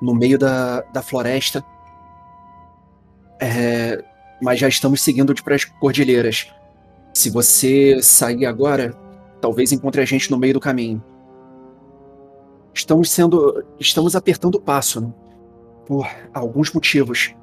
no meio da, da floresta. É, mas já estamos seguindo para as cordilheiras. Se você sair agora, talvez encontre a gente no meio do caminho. Estamos sendo. Estamos apertando o passo, né? Por alguns motivos.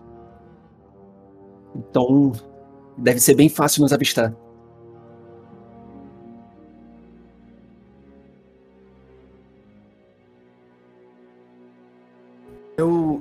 Então, deve ser bem fácil nos avistar.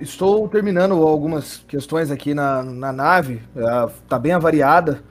Estou terminando algumas questões aqui na, na nave, ah, tá bem avariada,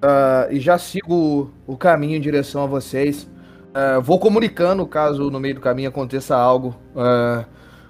ah, e já sigo o caminho em direção a vocês. Ah, vou comunicando caso no meio do caminho aconteça algo. Ah,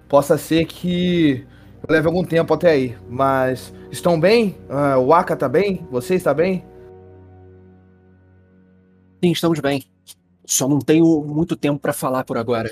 possa ser que leve algum tempo até aí, mas estão bem? Ah, o Aka tá bem? Você está bem? Sim, estamos bem. Só não tenho muito tempo para falar por agora.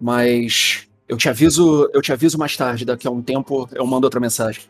Mas eu te aviso, eu te aviso mais tarde, daqui a um tempo eu mando outra mensagem.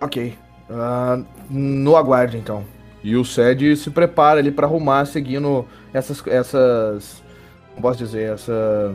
Ok. Ah, no aguarde, então. E o Sed se prepara ali para arrumar, seguindo essas. essas como posso dizer? Essa,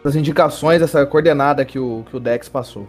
essas indicações, essa coordenada que o, que o Dex passou.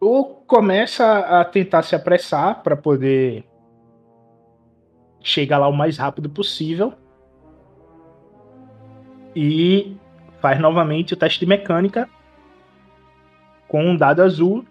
Tu começa a tentar se apressar para poder chegar lá o mais rápido possível. E faz novamente o teste de mecânica com um dado azul,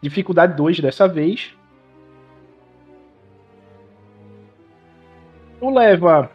dificuldade 2 dessa vez. Tu leva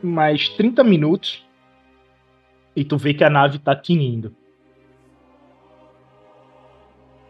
mais 30 minutos e tu vê que a nave tá tinindo.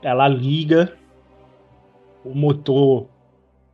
Ela liga, o motor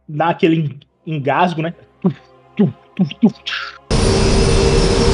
dá aquele engasgo, né?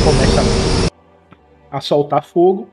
Começa a soltar fogo.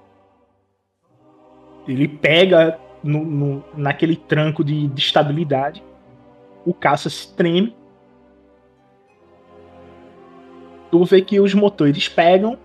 Ele pega no, no- naquele tranco de, de estabilidade. O caça se treme. Tu vê que os motores pegam.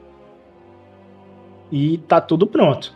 E tá tudo pronto.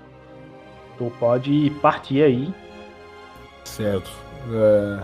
Tu pode partir aí. Certo. É,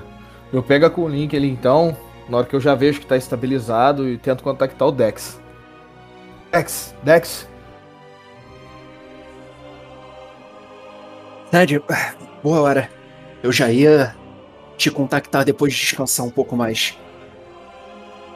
eu pego com o link ali então, na hora que eu já vejo que tá estabilizado e tento contactar o Dex. Dex, Dex, Sério, boa hora. Eu já ia te contactar depois de descansar um pouco mais.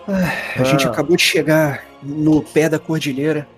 Ah, A gente Ah. acabou de chegar no pé da cordilheira,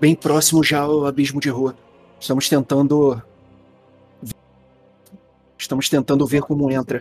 bem próximo já ao abismo de rua. Estamos tentando. Estamos tentando ver como entra.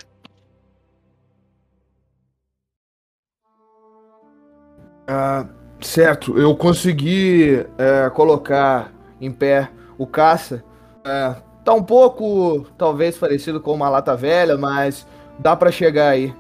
Ah, certo, eu consegui é, colocar em pé o caça. É, tá um pouco, talvez, parecido com uma lata velha, mas dá pra chegar aí.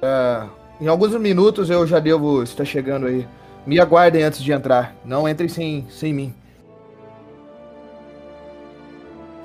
É, em alguns minutos eu já devo estar chegando aí. Me aguardem antes de entrar. Não entrem sem, sem mim.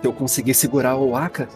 Se eu conseguir segurar o Aka,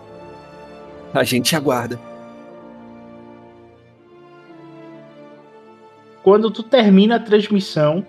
a gente aguarda. Quando tu termina a transmissão,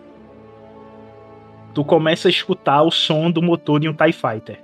tu começa a escutar o som do motor de um TIE Fighter.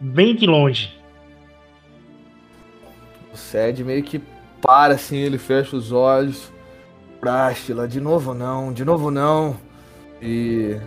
Bem de longe. O Sed meio que para assim, ele fecha os olhos. Prástila, de novo não, de novo não. E.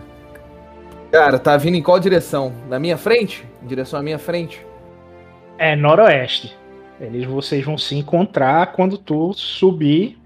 Cara, tá vindo em qual direção? Na minha frente? Em direção à minha frente? É noroeste. Eles vocês vão se encontrar quando tu subir.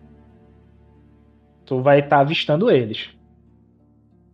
Tu vai estar avistando eles.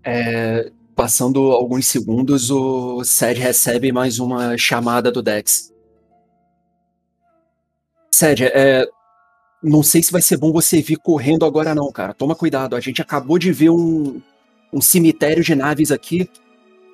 É, Passando alguns segundos, o Sed recebe mais uma chamada do Dex. Sed, é, não sei se vai ser bom você vir correndo agora não, cara. Toma cuidado. A gente acabou de ver um, um cemitério de naves aqui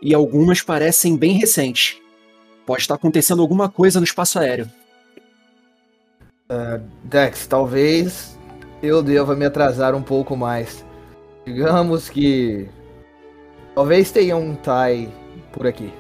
e algumas parecem bem recentes. Pode estar acontecendo alguma coisa no espaço aéreo. Uh, Dex, talvez eu deva me atrasar um pouco mais. Digamos que. Talvez tenha um Tai por aqui.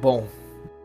Bom,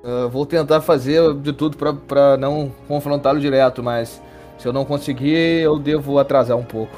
uh, vou tentar fazer de tudo para não confrontá-lo direto, mas se eu não conseguir, eu devo atrasar um pouco.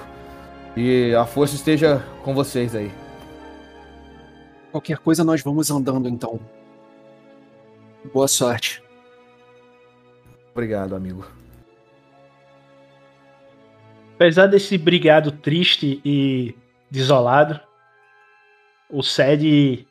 E a força esteja com vocês aí. Qualquer coisa nós vamos andando então. Boa sorte. Obrigado, amigo. Apesar desse brigado triste e desolado, o Sed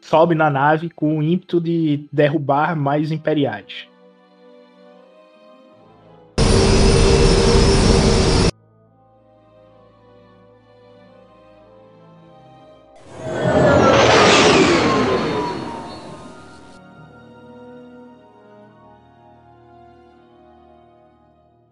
sobe na nave com o ímpeto de derrubar mais imperiais.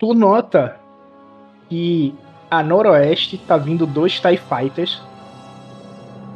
Tu nota que a noroeste tá vindo dois TIE Fighters,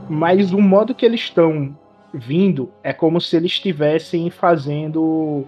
mas o modo que eles estão vindo é como se eles estivessem fazendo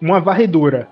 uma varredura.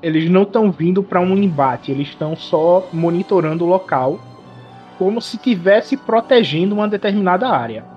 Eles não estão vindo para um embate, eles estão só monitorando o local, como se estivesse protegendo uma determinada área.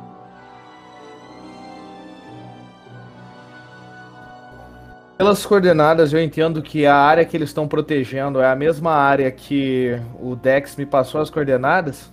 Pelas coordenadas, eu entendo que a área que eles estão protegendo é a mesma área que o Dex me passou as coordenadas.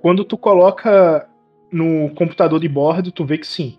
Quando tu coloca no computador de bordo, tu vê que sim.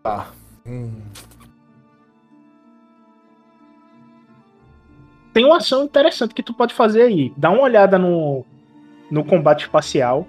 Tá. Hum. Tem uma ação interessante que tu pode fazer aí. Dá uma olhada no, no combate espacial.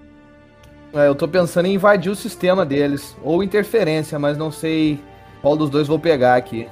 É, eu tô pensando em invadir o sistema deles. Ou interferência, mas não sei qual dos dois vou pegar aqui.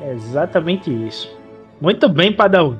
É exatamente isso. Muito bem, Padawan.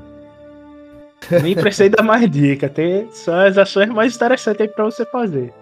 Nem precisei dar mais dica. Tem, são as ações mais interessantes aí pra você fazer.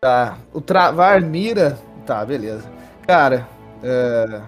Tá. O travar mira. Tá, beleza. Cara, é...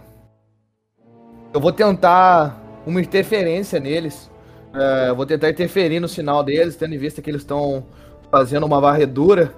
eu vou tentar uma interferência neles. É, eu vou tentar interferir no sinal deles, tendo em vista que eles estão fazendo uma varredura.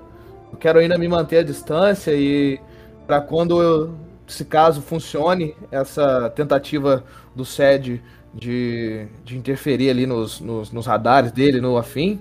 Eu quero ainda me manter à distância e para quando eu, se caso funcione essa tentativa do SED de, de interferir ali nos, nos, nos radares dele, no afim,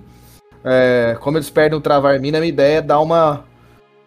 é, como eles perdem o travar mina, a minha ideia é dar uma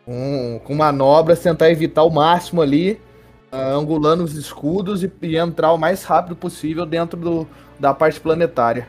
um, com manobras, tentar evitar o máximo ali, ah, angulando os escudos e, e entrar o mais rápido possível dentro do, da parte planetária.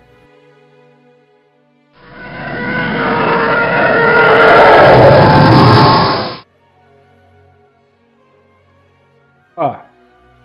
Ó,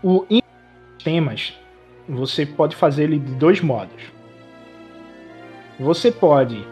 o sistemas você pode fazer ele de dois modos. Você pode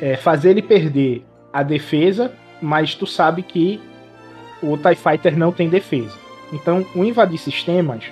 é, fazer ele perder a defesa, mas tu sabe que o TIE Fighter não tem defesa. Então, o invadir sistemas,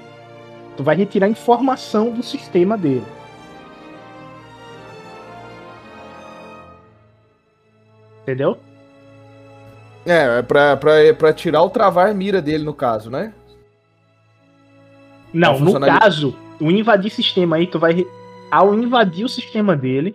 tu vai retirar informação do sistema dele. Entendeu? É, é pra, pra, pra tirar o travar mira dele, no caso, né? Não, no caso, o invadir sistema aí, tu vai. Ao invadir o sistema dele,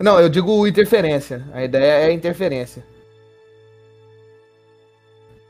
Não, eu digo interferência. A ideia é interferência.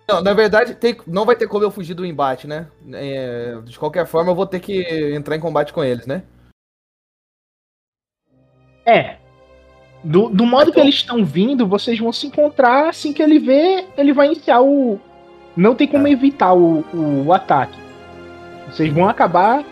Não, na verdade, tem, não vai ter como eu fugir do embate, né? É, de qualquer forma, eu vou ter que entrar em combate com eles, né? É. Do, do modo Então- que eles estão vindo, vocês vão se encontrar assim que ele vê, ele vai iniciar o. Não tem como É. evitar o, o ataque. Vocês vão acabar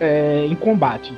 é, em combate.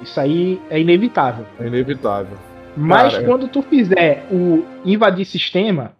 Isso aí é inevitável. É inevitável. Mas Cara. quando tu fizer o invadir sistema,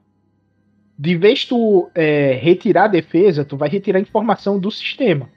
de vez tu é, retirar a defesa, tu vai retirar a informação do sistema.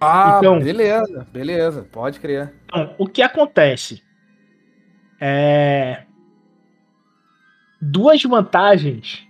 Ah, Então- beleza, beleza, pode crer. Então, o que acontece? É. Duas vantagens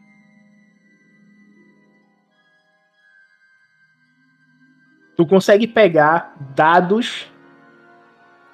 Tu consegue pegar dados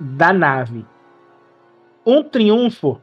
da nave. Um triunfo,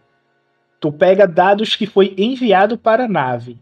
tu pega dados que foi enviado para a nave.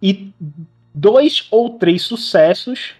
E dois ou três sucessos,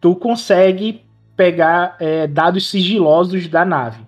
tu consegue pegar é, dados sigilosos da nave.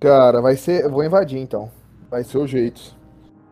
Cara, vai ser. Eu vou invadir então. Vai ser o jeito.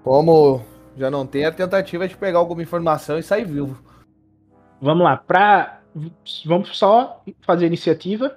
Como já não tem a tentativa de pegar alguma informação e sair vivo. Vamos lá, pra. Vamos só fazer a iniciativa.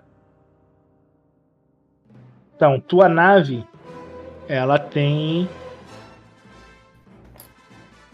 Então, tua nave, ela tem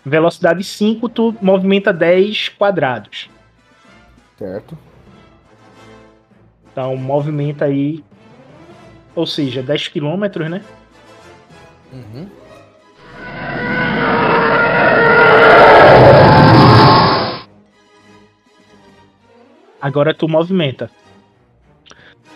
velocidade 5, tu movimenta 10 quadrados. Certo. Então, movimenta aí, ou seja, 10 quilômetros, né? Uhum. Agora tu movimenta.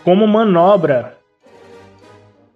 Como manobra,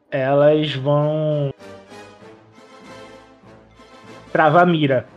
elas vão travar mira.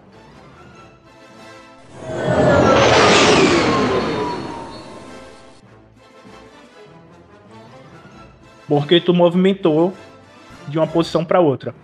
Porque tu movimentou de uma posição para outra.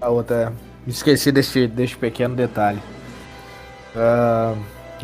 A outra é. Esqueci desse, desse pequeno detalhe. Ah,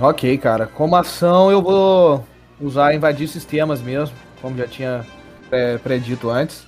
ok, cara. Como ação, eu vou usar invadir sistemas mesmo, como já tinha é, predito antes.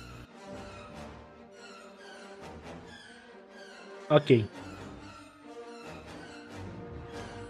Ok.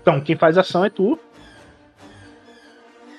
Então, quem faz ação é tu.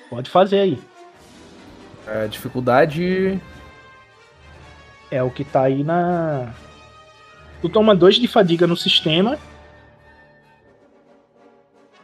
Pode fazer aí. É, dificuldade. É o que tá aí na. Tu toma dois de fadiga no sistema.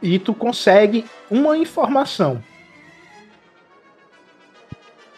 E tu consegue uma informação.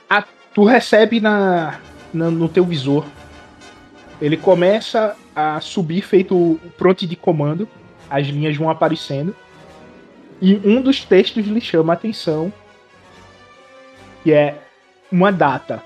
A- tu recebe na, na- no teu visor. Ele começa a subir feito o pronto de comando. As linhas vão aparecendo. E um dos textos lhe chama a atenção. Que é uma data.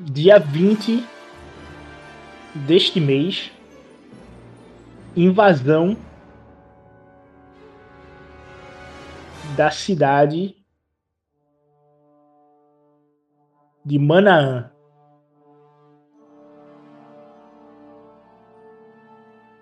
dia 20 deste mês, invasão da cidade de Manaã.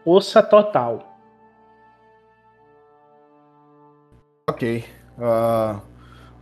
Força total. Ok. Ah,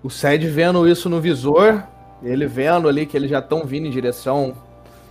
o Sed vendo isso no visor, ele vendo ali que eles já estão vindo em direção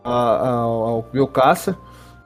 a- ao, ao meu caça,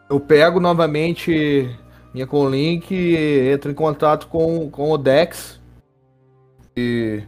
eu pego novamente minha Conlink e entro em contato com, com o Dex. E.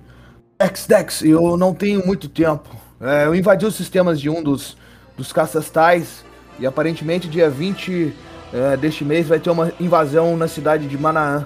Dex, Dex, eu não tenho muito tempo. É, eu invadi os sistemas de um dos, dos caças tais e aparentemente dia 20 é, deste mês vai ter uma invasão na cidade de Manaã.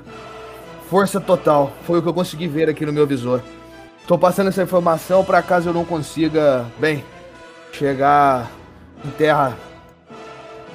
Força total, foi o que eu consegui ver aqui no meu visor. Tô passando essa informação para caso eu não consiga, bem, chegar em terra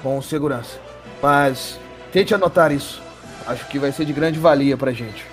com segurança. Mas tente anotar isso. Acho que vai ser de grande valia pra gente.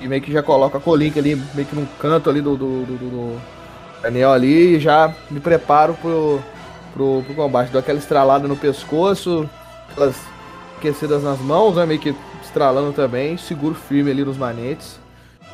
E meio que já coloca a Colink ali, meio que num canto ali do, do, do, do- do anel ali e já me preparo pro, pro, pro combate. Dou aquela estralada no pescoço, aquelas aquecidas nas mãos, né? Meio que estralando também, seguro firme ali nos manetes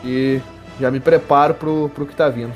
e já me preparo pro, pro que tá vindo.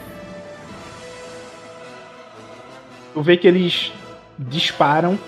Tu vê que eles disparam.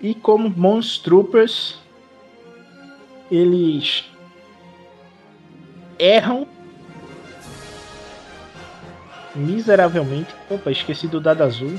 E como Monster Troopers, eles erram miseravelmente. Opa, esqueci do dado azul.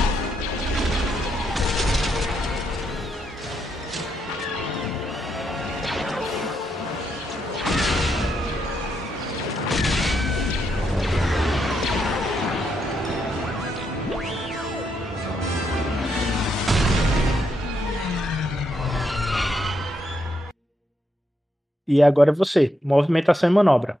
E agora é você, movimentação e manobra.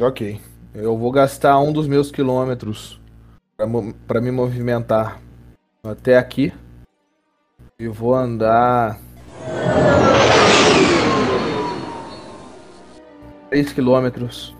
Ok. Eu vou gastar um dos meus quilômetros pra me movimentar até aqui. E vou andar. 3 quilômetros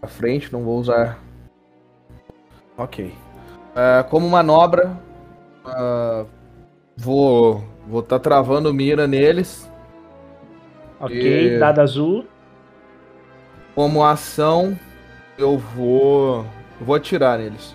pra frente. Não vou usar Ok. É, como manobra, uh, vou vou estar tá travando mira neles. Ok, e... dado azul. Como ação, eu vou vou atirar neles.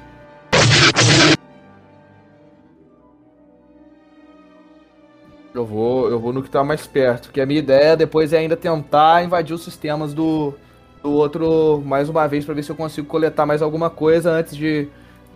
Eu vou, eu vou no que tá mais perto. Que a minha ideia depois é ainda tentar invadir os sistemas do, do outro mais uma vez para ver se eu consigo coletar mais alguma coisa antes de,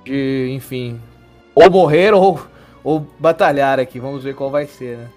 de enfim, ou morrer ou, ou batalhar aqui. Vamos ver qual vai ser, né?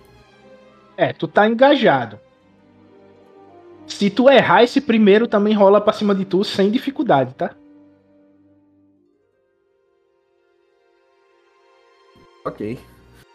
É, tu tá engajado. Se tu errar esse primeiro, também rola pra cima de tu sem dificuldade, tá? Ok.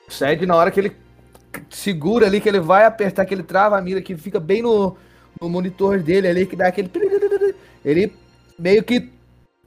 Segue na hora que ele segura ali, que ele vai apertar, que ele trava a mira, que fica bem no, no monitor dele ali, que dá aquele. Ele meio que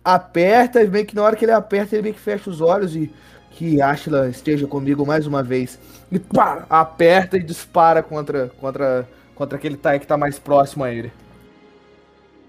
aperta, e meio que na hora que ele aperta, ele meio que fecha os olhos e que Ashla esteja comigo mais uma vez. E pá, aperta e dispara contra, contra, contra aquele Tai que tá mais próximo a ele.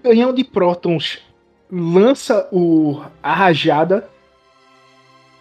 Canhão de prótons lança o, a rajada.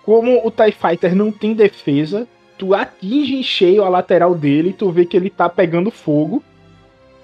Como o TIE Fighter não tem defesa, tu atinge em cheio a lateral dele, tu vê que ele tá pegando fogo.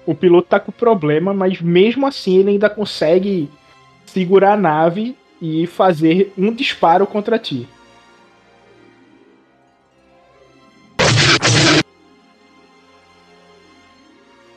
O piloto tá com problema, mas mesmo assim ele ainda consegue segurar a nave e fazer um disparo contra ti.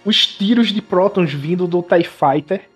Os tiros de prótons vindo do TIE Fighter,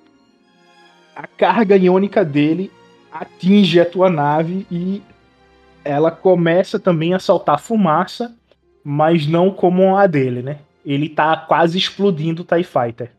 a carga iônica dele atinge a tua nave e ela começa também a soltar fumaça, mas não como a dele, né? Ele tá quase explodindo o TIE Fighter.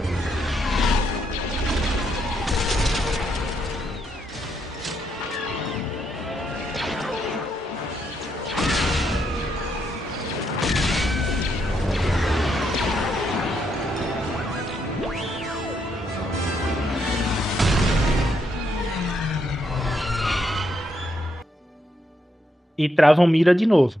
E travam mira de novo.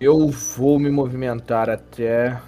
Eu vou me movimentar até.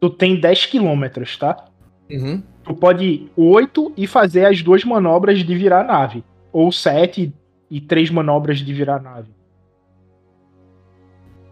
Tu tem 10 quilômetros, tá? Uhum. Tu pode ir 8 e fazer as duas manobras de virar a nave. Ou 7 e 3 manobras de virar a nave.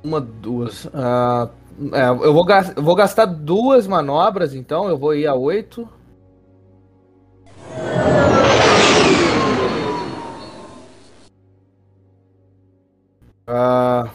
Uma, duas. Uh, é, eu, vou eu vou gastar duas manobras, então. Eu vou ir a 8. Uh,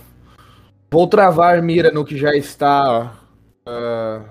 vou travar mira no que já está. Uh,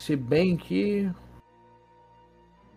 se bem que.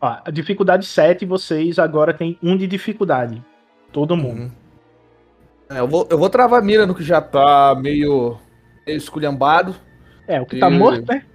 Ah, a dificuldade 7, vocês agora tem um de dificuldade. Todo mundo. Uhum. É, eu, vou, eu vou travar mira no que já tá meio, meio esculhambado. É, o que tá e... tá morto, né?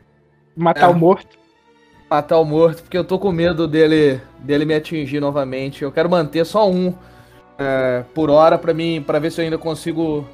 Matar é, o morto. Matar o morto, porque eu tô com medo dele, dele me atingir novamente. Eu quero manter só um é, por hora para mim, para ver se eu ainda consigo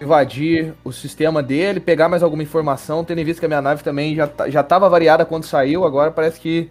invadir o sistema dele, pegar mais alguma informação, tendo em vista que a minha nave também já, já tava variada quando saiu, agora parece que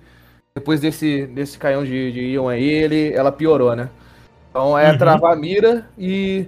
depois desse, desse canhão de, de Ion aí, ele, ela piorou, né? Então é uhum. travar a mira e,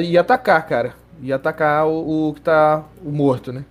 e atacar, cara. E atacar o, o que tá o morto, né?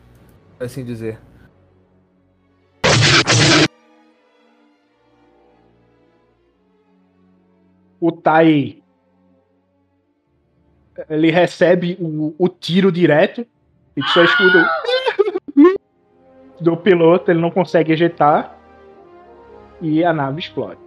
Assim dizer. O Tai ele recebe o, o tiro direto e só escuta do piloto, ele não consegue ejetar e a nave explode.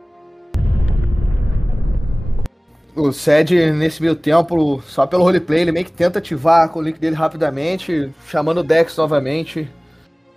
O Sed, nesse meio tempo, só pelo roleplay, ele meio que tenta ativar com o link dele rapidamente, chamando o Dex novamente.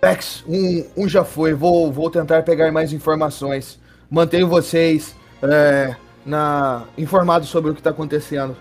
Dex, um, um já foi, vou, vou tentar pegar mais informações. Mantenho vocês é, na, informados sobre o que está acontecendo.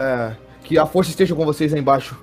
É, que a força esteja com vocês aí embaixo.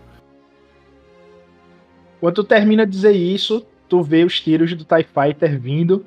Quando tu termina de dizer isso, tu vê os tiros do TIE Fighter vindo.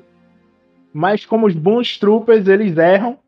Mas como os bons troopers, eles erram.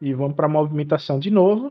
E vão pra movimentação de novo.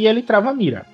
E ele trava a mira.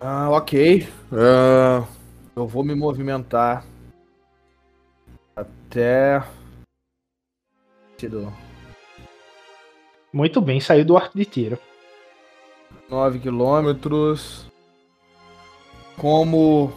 Ah, ok. Ah, eu vou me movimentar até. Muito bem, saiu do arco de tiro. 9 quilômetros. Como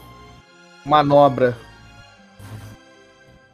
manobra.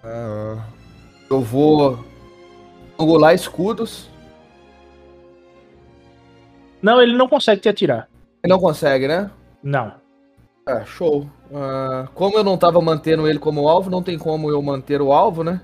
Ah, eu vou angular escudos. Não, ele não consegue te atirar. Ele não consegue, né? Não. É, show. Ah, como eu não tava mantendo ele como alvo, não tem como eu manter o alvo, né?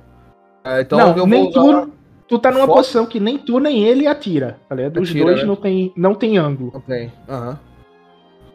Ah, então não, eu nem vou usar... tu, tu tá numa posição que nem tu nem ele atira. Tá ligado? Os Atira, dois né? não, tem, não tem ângulo. Não tem. Aham.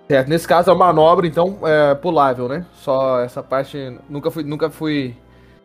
Certo, nesse caso a manobra, então, é pulável, né? Só essa parte. Nunca fui, nunca fui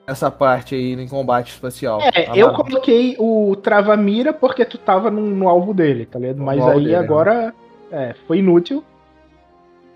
essa parte aí em combate espacial. É, eu manobra. coloquei o trava-mira porque tu tava no, no alvo dele, tá ligado? Mas aí dele, né? agora é, foi inútil.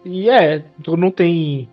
E é, tu não tem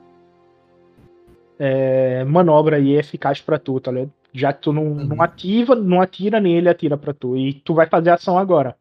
é, manobra aí eficaz pra tu, tá ligado? Já que tu não, Uhum. não ativa, não atira, nem ele atira pra tu. E tu vai fazer ação agora.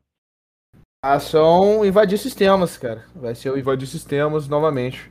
Ação invadir sistemas, cara. Vai ser o invadir sistemas novamente.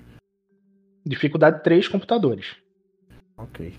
Dificuldade 3 computadores. Ok.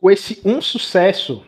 Com esse um sucesso,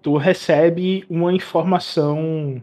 tu recebe uma informação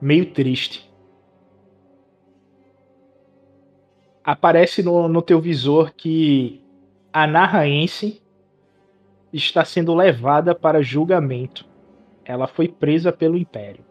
meio triste. Aparece no, no teu visor que a Narraense está sendo levada para julgamento. Ela foi presa pelo Império.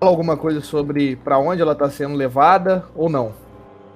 Fala alguma coisa sobre pra onde ela tá sendo levada ou não?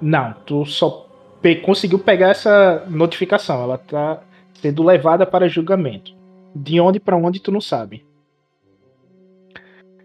Não, tu só pe- conseguiu pegar essa notificação. Ela tá sendo levada para julgamento. De onde para onde tu não sabe.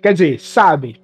Quer dizer, sabe.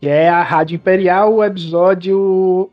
Que é a Rádio Imperial, o episódio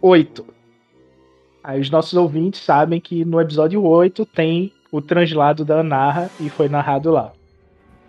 8. Aí os nossos ouvintes sabem que no episódio 8 tem o translado da Narra e foi narrado lá.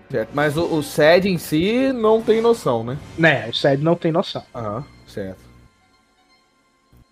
Certo. Mas o, o SED em si não tem noção, né? Né, o Sed não tem noção. Aham, certo.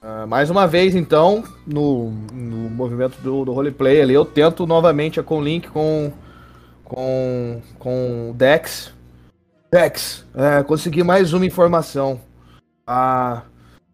Ah, mais uma vez, então, no, no movimento do, do roleplay ali, eu tento novamente a Conlink com, com, com o Dex. Dex, é, consegui mais uma informação. A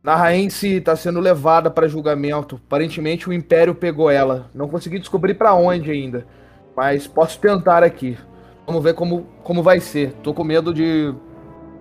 Narraense está sendo levada para julgamento. Aparentemente o Império pegou ela. Não consegui descobrir para onde ainda. Mas posso tentar aqui. Vamos ver como, como vai ser. Tô com medo de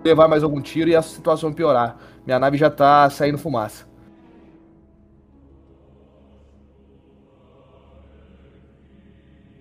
levar mais algum tiro e a situação piorar. Minha nave já tá saindo fumaça.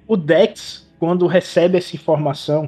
O Dex, quando recebe essa informação,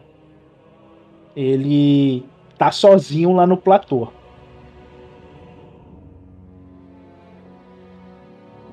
ele tá sozinho lá no platô.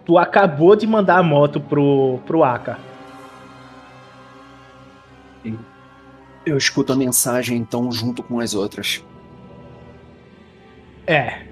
Tu acabou de mandar a moto pro, pro Aka. Eu escuto a mensagem, então, junto com as outras. É.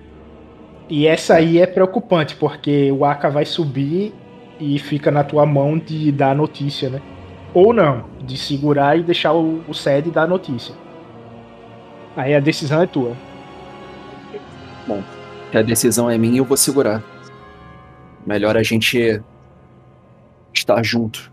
E essa aí é preocupante, porque o Aka vai subir e fica na tua mão de dar a notícia, né? Ou não, de segurar e deixar o, o Sed dar a notícia. Aí a decisão é tua. Se a decisão é minha, eu vou segurar. Melhor a gente estar junto.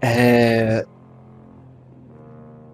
É.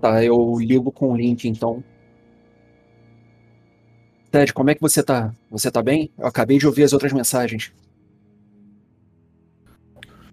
Tá, eu ligo com o link então. Ted, como é que você tá? Você tá bem? Eu acabei de ouvir as outras mensagens.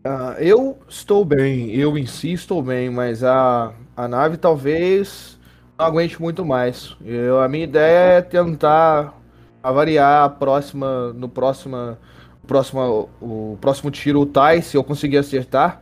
Ah, eu estou bem, eu si estou bem, mas a, a nave talvez não aguente muito mais. Eu, a minha ideia é tentar avariar a próxima, no próxima, próxima, o próximo tiro o Tai, se eu conseguir acertar.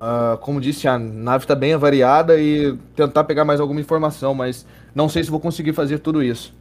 Ah, como disse, a nave está bem avariada e tentar pegar mais alguma informação, mas não sei se vou conseguir fazer tudo isso.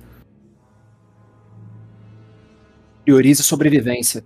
Priorize sobrevivência.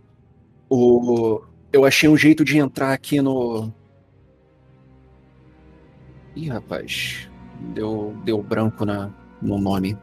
O... Eu achei um jeito de entrar aqui no. Ih, rapaz. Deu, deu branco na, no nome.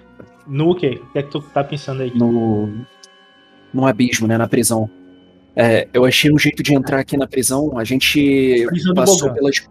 No quê? O que é que tu tá pensando aí? No. No abismo, né? Na prisão. É, eu achei um jeito de entrar aqui na prisão. A gente Prisão passou pelas.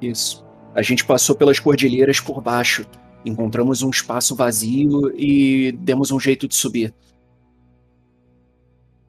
Isso. A gente passou pelas cordilheiras por baixo. Encontramos um espaço vazio e demos um jeito de subir.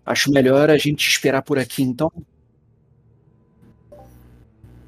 Acho melhor a gente esperar por aqui, então.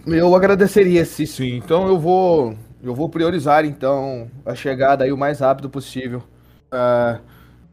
Eu agradeceria se sim. Então eu vou. Eu vou priorizar então a chegada aí o mais rápido possível. Ah,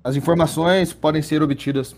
as informações podem ser obtidas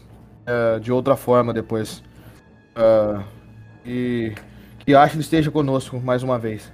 ah, de outra forma depois. Ah, e que Ashley esteja conosco mais uma vez.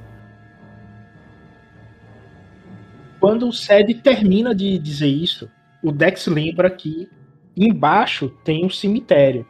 Quando o Sed termina de dizer isso, o Dex lembra que embaixo tem um cemitério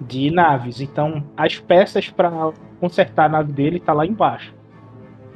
de naves. Então, as peças para consertar a nave dele tá lá embaixo.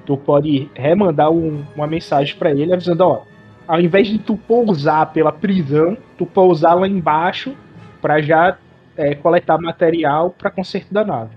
Tu pode remandar um- uma mensagem para ele avisando, ó, ao invés de tu pousar pela prisão, tu pousar lá embaixo para já é, coletar material para conserto da nave.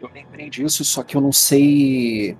Eu lembrei disso, só que eu não sei.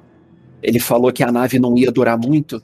Ele falou que a nave não ia durar muito.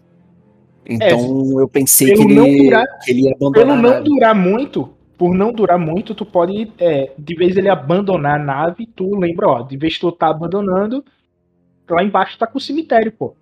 Então eu pensei que pelo ele, durar- que ele ia Pelo abandonar. a não durar muito, por não durar muito, tu pode, é, de vez ele abandonar a nave, tu lembra, ó, de vez que tu tá abandonando, lá embaixo tá com o cemitério, pô.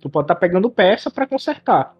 Tu pode tá pegando peça pra consertar.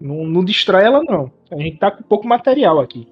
Não, não destrói ela, não. A gente tá com pouco material aqui.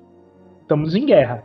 Estamos em guerra.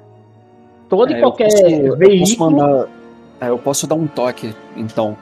Todo É, e eu qualquer posso- eu posso veículo. mandar- é, eu posso dar um toque, então.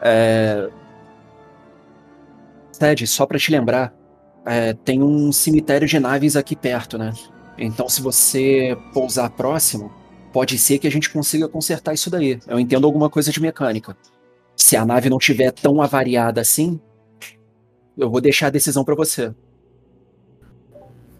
É... Ted, só pra te lembrar, é, tem um cemitério de naves aqui perto, né? Então, se você pousar próximo, pode ser que a gente consiga consertar isso daí. Eu entendo alguma coisa de mecânica. Se a nave não tiver tão avariada assim, eu vou deixar a decisão pra você.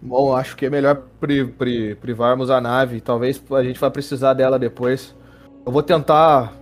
Bom, acho que é melhor pri- pri- privarmos a nave. Talvez a gente vá precisar dela depois. Eu vou tentar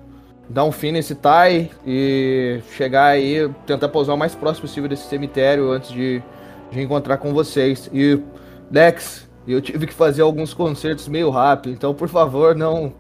dar um fim nesse tie e chegar aí, tentar pousar o mais próximo possível desse cemitério antes de, de encontrar com vocês. E, Dex, eu tive que fazer alguns concertos meio rápido, então por favor, não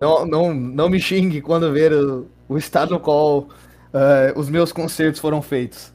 não, não, não me xingue quando ver o, o estado no qual eh, os meus concertos foram feitos.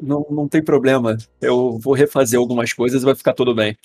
Não, não tem problema. Eu vou refazer algumas coisas e vai ficar tudo bem.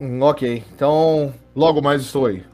Hum, ok, então logo mais estou aí.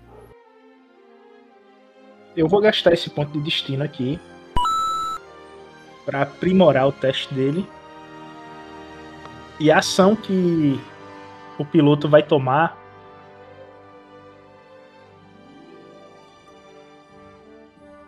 Eu vou gastar esse ponto de destino aqui para aprimorar o teste dele. E a ação que o piloto vai tomar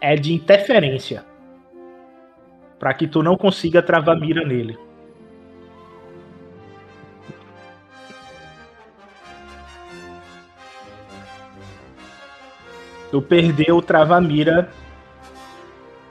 é de interferência. Para que tu não consiga travar mira nele. Tu perdeu o trava-mira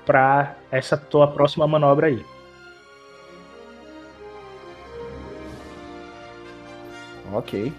pra essa tua próxima manobra aí. Ok.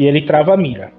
E ele trava a mira.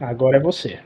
Agora é você.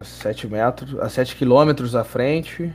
A 7 metros, a 7 quilômetros à frente.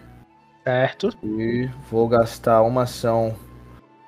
Certo? E vou gastar uma ação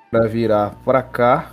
pra virar pra cá.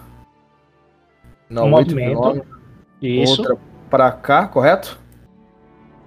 Não, Um 8 movimento. quilômetros. Isso. Outra pra cá, correto?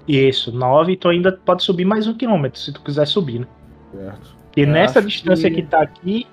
Isso. Nove. Tu ainda pode subir mais um quilômetro se tu quiser subir, né? Certo. Porque Eu nessa acho distância que- que tá aqui,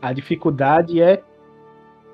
a dificuldade é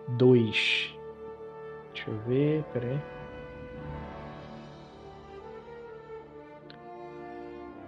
2. Deixa eu ver, peraí.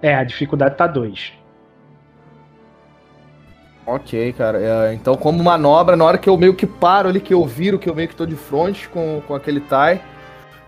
É, a dificuldade tá 2. Ok, cara. É, então, como manobra, na hora que eu meio que paro ali, que eu viro, que eu meio que tô de frente com, com aquele tie,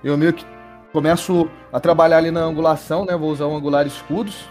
eu meio que começo a trabalhar ali na angulação, né? Vou usar um angular escudos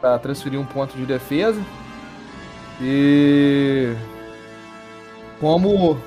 para transferir um ponto de defesa. E como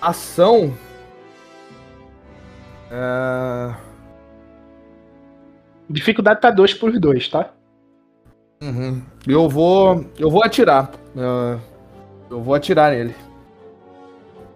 ação. É... Dificuldade tá 2 por 2, tá? uhum. Eu vou. Eu vou atirar. É, Eu vou atirar nele.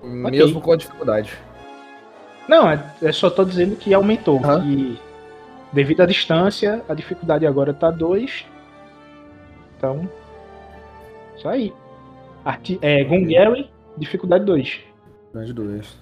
Mesmo com a dificuldade. Não, é, é só tô dizendo que aumentou. Aham. E devido à distância, a dificuldade agora tá 2. Então. Isso aí. Arti é, Gongary, dificuldade 2. Grande dois.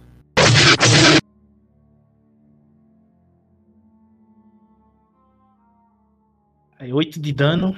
Aí 8 de dano.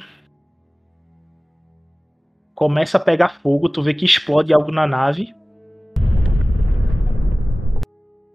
Começa a pegar fogo, tu vê que explode algo na nave.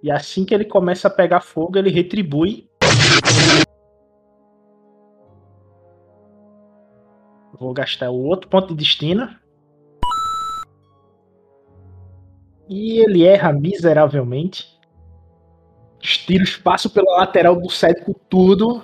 E assim que ele começa a pegar fogo, ele retribui. Vou gastar o outro ponto de destino. E ele erra miseravelmente. Os passam pela lateral do cético tudo.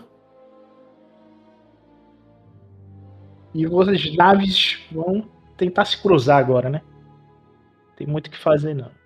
E as naves vão tentar se cruzar agora, né? Tem muito o que fazer não.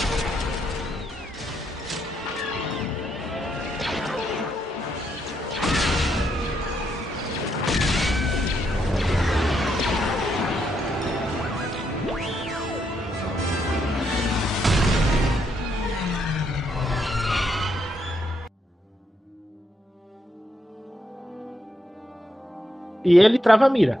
E ele trava a mira.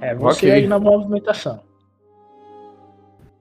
É, você Ok. aí na movimentação.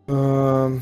Ahn,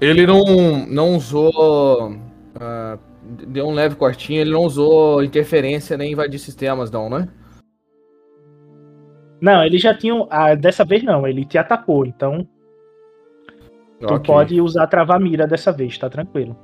ele não, não usou. ah, deu um leve cortinho, ele não usou interferência nem invadir sistemas, não, né? Não, ele já tinha. Ah, dessa vez não, ele te atacou, então tu Ok. pode usar travar a mira dessa vez, tá tranquilo.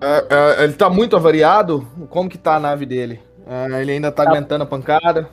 Ah, ah, ele tá muito avariado? Como que tá a nave dele? Ah, ele ainda tá Tá. aguentando a pancada?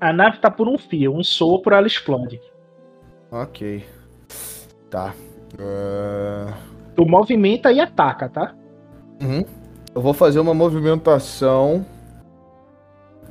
A nave tá por um fio, um sopro ela explode. Ok. Tá. Ah, Tu movimenta e ataca, tá? uhum. Eu vou fazer uma movimentação.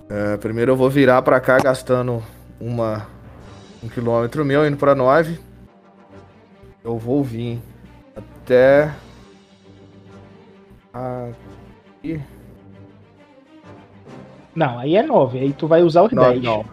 É, primeiro eu vou virar pra cá gastando uma um quilômetro meu indo pra nove. Eu vou vir até aqui. Não, aí é 9, aí tu vai usar os Não, 10. não.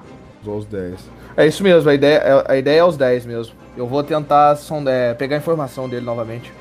Usou os 10. É isso mesmo, a ideia, é- a ideia é os 10 mesmo. Eu vou tentar sonda- é, pegar a informação dele novamente.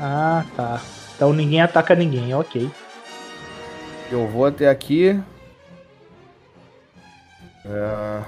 Ah, tá. Então ninguém ataca ninguém, ok. Eu vou até aqui. É,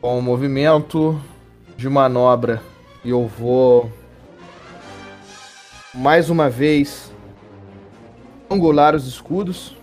com o movimento de manobra. E eu vou. Mais uma vez. Angular os escudos.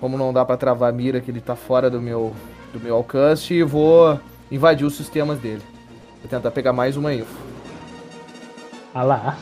Como não dá pra travar a mira, que ele tá fora do meu, do meu alcance. E vou invadir os sistemas dele. Vou tentar pegar mais uma info. Ah lá.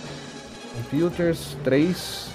Computers 3.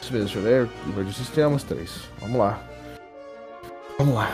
Isso mesmo, deixa eu ver. Invadir sistemas 3. Vamos lá. Vamos lá.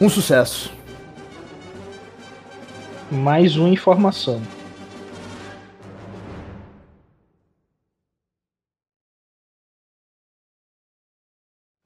Um sucesso. Mais uma informação.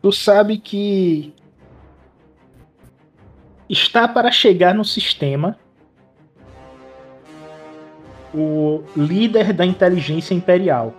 Tu sabe que está para chegar no sistema o líder da inteligência imperial.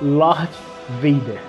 Lord Vader.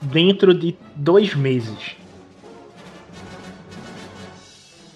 Dentro de dois meses.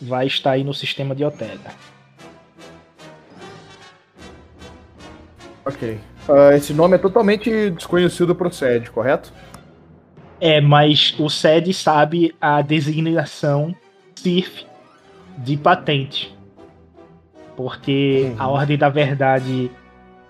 Vai estar aí no sistema de Otega. Ok. Ah, esse nome é totalmente desconhecido pro SED, correto? É, mas o SED sabe a designação CIRF de patente. Porque Uhum. a Ordem da Verdade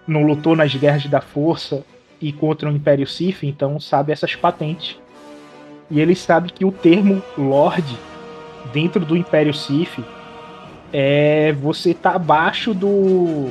não lutou nas guerras da força e contra o Império Sith, então sabe essas patentes. E ele sabe que o termo Lorde dentro do Império Sith é você tá abaixo do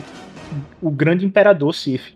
o grande imperador Sith.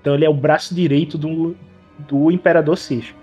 Então ele é o braço direito do, do imperador Sith.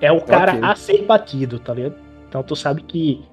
É o cara Ok. a ser batido, tá ligado? Então tu sabe que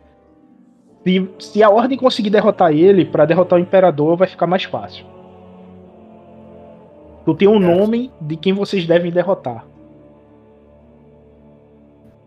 se, se a ordem conseguir derrotar ele, pra derrotar o imperador vai ficar mais fácil. Tu tem um Certo. nome de quem vocês devem derrotar.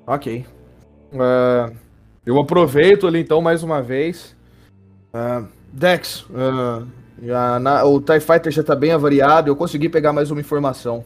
Ok. Ah, eu aproveito ali então mais uma vez. Ah, Dex, ah, já na- o TIE Fighter já tá bem avariado. Eu consegui pegar mais uma informação.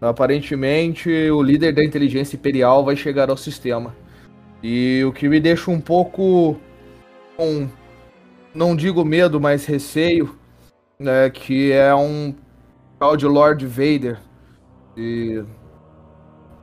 Aparentemente, o líder da inteligência imperial vai chegar ao sistema. E o que me deixa um pouco com, não digo medo, mas receio, né, que é um tal de Lord Vader. E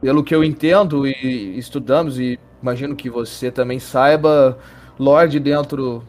pelo que eu entendo e estudamos, e imagino que você também saiba, Lord dentro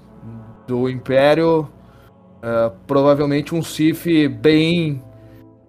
do Império, é, provavelmente um Sith bem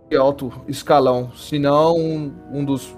de alto escalão, se não um, um dos,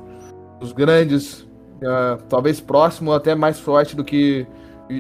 dos, grandes, é, talvez próximo até mais forte do que,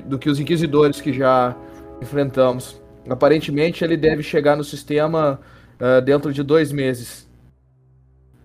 do que os Inquisidores que já enfrentamos. Aparentemente ele deve chegar no sistema uh, dentro de dois meses.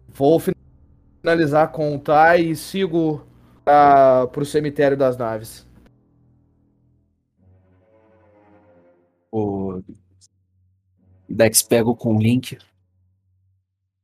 Vou finalizar com o Tai e sigo uh, para o cemitério das naves. O Dex pega com o link.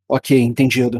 Ok, entendido.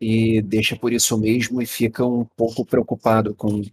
E deixa por isso mesmo e fica um pouco preocupado com,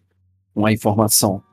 com a informação.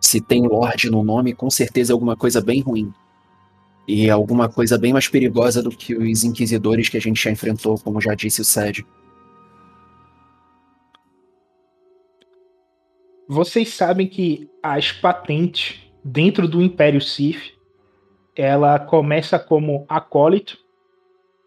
Se tem Lorde no nome, com certeza é alguma coisa bem ruim. E alguma coisa bem mais perigosa do que os inquisidores que a gente já enfrentou, como já disse o Sed. Vocês sabem que as patentes dentro do Império Sith, ela começa como acólito,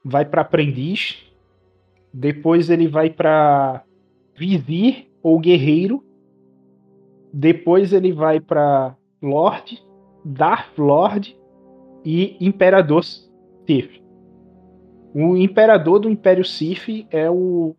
vai para aprendiz, depois ele vai para vizir ou guerreiro, depois ele vai para Lord, Darth Lord e Imperador Sith. O imperador do Império Sith é o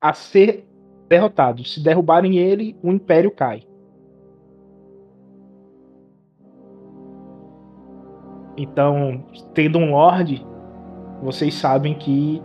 a ser derrotado. Se derrubarem ele, o império cai. Então, tendo um Lorde, vocês sabem que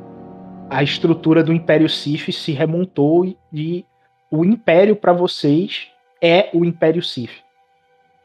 a estrutura do Império Sith se remontou e o Império para vocês é o Império Sith.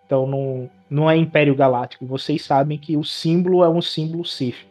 Então não, não é Império Galáctico. Vocês sabem que o símbolo é um símbolo Sith.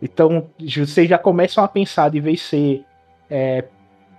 Então vocês já começam a pensar de vez ser é,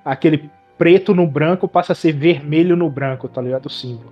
aquele preto no branco passa a ser vermelho no branco, tá ligado? O símbolo.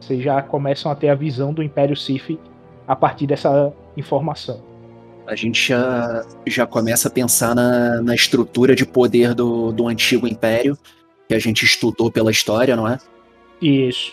Vocês já começam a ter a visão do Império Sith a partir dessa informação. A gente já, já começa a pensar na, na estrutura de poder do, do antigo Império, que a gente estudou pela história, não é? Isso.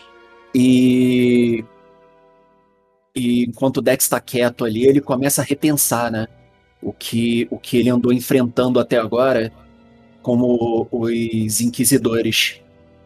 E, e enquanto o Dex está quieto ali, ele começa a repensar, né? O que, o que ele andou enfrentando até agora, como os inquisidores.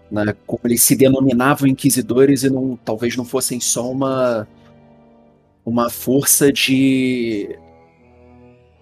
Né? Como eles se denominavam inquisidores e não, talvez não fossem só uma, uma força de,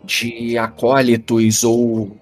de acólitos ou,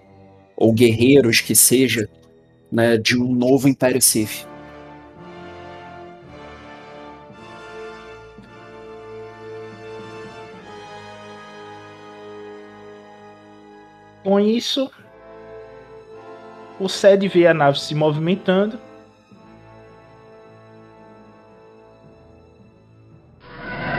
ou guerreiros que seja né, de um novo Império Sith. Com isso, o Sed vê a nave se movimentando.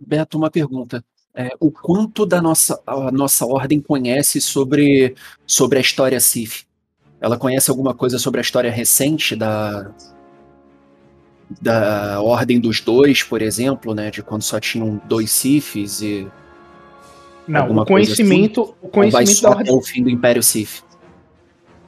Beto, uma pergunta. É, o quanto da nossa, a nossa ordem conhece sobre, sobre a história Sith? Ela conhece alguma coisa sobre a história recente da, da Ordem dos Dois, por exemplo, né? De quando só tinham dois Siths e. Não, o conhecimento, assim, o conhecimento da ordem... até o fim do Império Sith.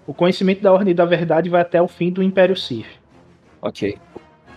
O conhecimento da Ordem da Verdade vai até o fim do Império Sith. Ok.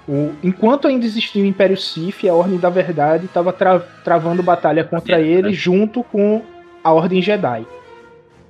O, enquanto ainda existia o Império Sith, a Ordem da Verdade estava tra travando batalha contra ele junto com a Ordem Jedi.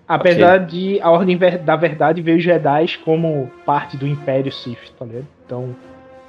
Apesar okay. de a Ordem da Verdade ver os Jedi como parte do Império Sith, tá ligado? Então,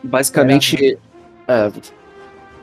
basicamente é,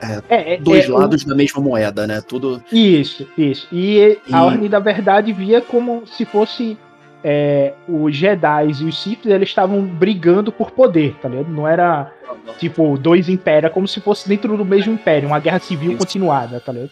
é, é, é dois é, lados da mesma moeda, né? Tudo. Isso, isso. E, e... a Ordem da Verdade via como se fosse é, os Jedi e os Sith, eles estavam brigando por poder, tá ligado? Não era tipo dois impérios, como se fosse dentro do mesmo império, uma guerra civil continuada, tá ligado?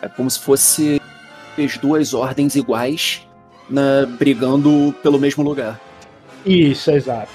É como se fosse as duas ordens iguais né, brigando pelo mesmo lugar. Isso, exato.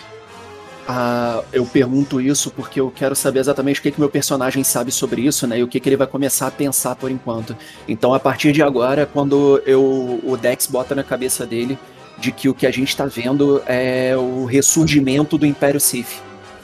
Ah, eu pergunto isso porque eu quero saber exatamente o que, que meu personagem sabe sobre isso, né? E o que, que ele vai começar a pensar por enquanto. Então, a partir de agora, quando eu, o Dex bota na cabeça dele de que o que a gente está vendo é o ressurgimento do Império Sith.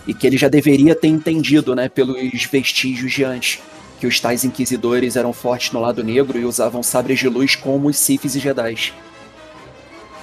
e que ele já deveria ter entendido, né, pelos vestígios de antes, que os tais inquisidores eram fortes no lado negro e usavam sabres de luz como os Siths e Jedi.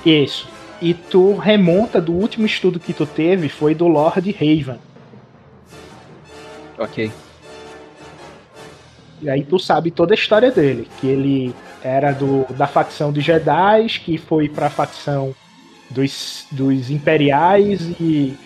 Isso. E tu remonta do último estudo que tu teve, foi do Lord Raven. Ok. E aí tu sabe toda a história dele, que ele era do, da facção dos Jedi, que foi pra facção dos, dos Imperiais e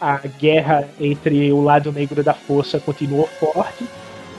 a guerra entre o lado negro da força continuou forte,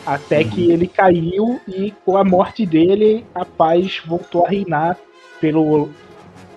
até que ele caiu e com a morte dele a paz voltou a reinar pelo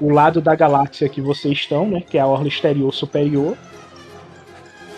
o lado da galáxia que vocês estão, né, que é a orla exterior superior.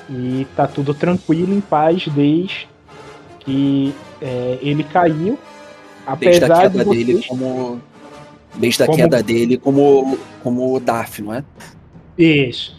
E tá tudo tranquilo, em paz, desde que é, ele caiu. Desde a Apesar queda de dele como. Desde a Como- queda dele como, como Darth, não é? Isso.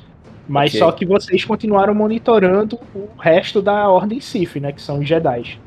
Mas Ok. só que vocês continuaram monitorando o resto da Ordem Sith, né? Que são os Jedi.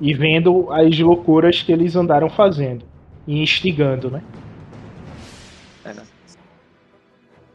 E vendo as loucuras que eles andaram fazendo. E instigando, né?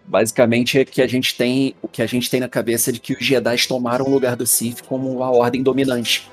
Basicamente é que a gente tem o que a gente tem na cabeça de que os Jedi tomaram o lugar do Sith como a ordem dominante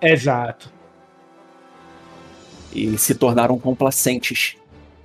Exato. E se tornaram complacentes,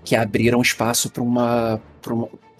que abriram espaço para uma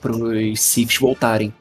para os Siths voltarem.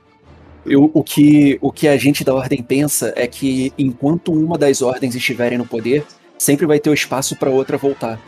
Eu- o, que, o que a gente da ordem pensa é que enquanto uma das ordens estiverem no poder, sempre vai ter o espaço para outra voltar,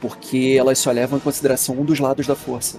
porque elas só levam em consideração um dos lados da força.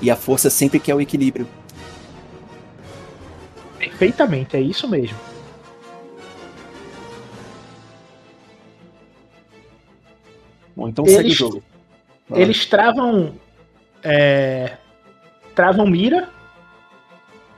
E a força sempre quer o equilíbrio. Perfeitamente, é isso mesmo. Bom, então segue o Eles- jogo. Vai lá. Eles travam. É, travam mira.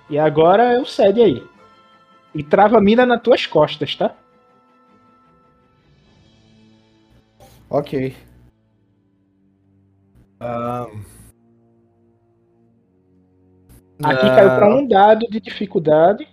E agora o Sede aí. E trava mira nas tuas costas, tá? Ok. Ah, Aqui Ah. caiu pra um dado de dificuldade.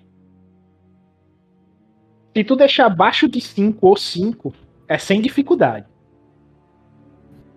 Se tu deixar abaixo de 5 ou 5, é sem dificuldade.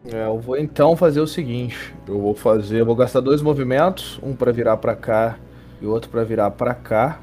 É, eu vou então fazer o seguinte. Eu vou fazer, eu vou gastar dois movimentos, um pra virar pra cá e outro pra virar pra cá.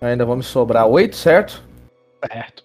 Ainda vão me sobrar oito, certo? Certo.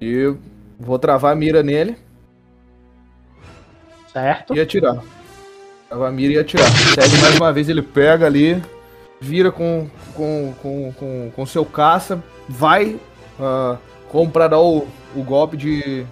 E vou travar a mira nele Certo? e atirar. Travar a mira e atirar. Segue mais uma vez, ele pega ali, vira com com com com, com seu caça, vai como pra dar o, o golpe de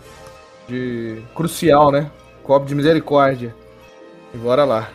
de crucial, né? Golpe de misericórdia. E bora lá.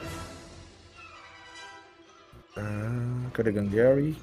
Ah, cadê Gangary?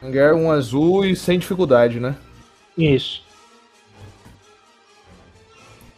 Gangary, um azul e sem dificuldade, né? Isso.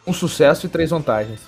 Um sucesso e três vantagens.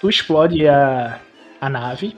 Tu explode a, a nave.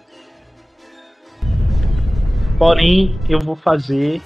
Porém, eu vou fazer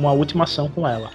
uma última ação com ela.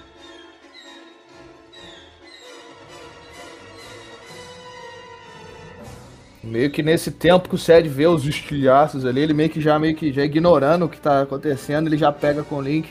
Meio que nesse tempo que o Ced vê os estilhaços ali, ele meio que já meio que já ignorando o que tá acontecendo, ele já pega com o Link.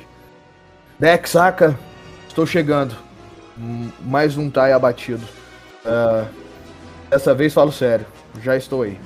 Dex, saca? Estou chegando. Mais um Tai abatido. Ah, dessa vez falo sério. Já estou aí.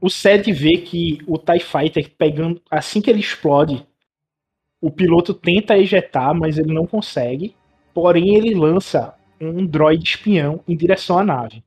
O Sed vê que o TIE Fighter pegando. Assim que ele explode, o piloto tenta ejetar, mas ele não consegue. Porém, ele lança um droid espião em direção à nave.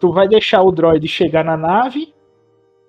Tu vai deixar o droid chegar na nave,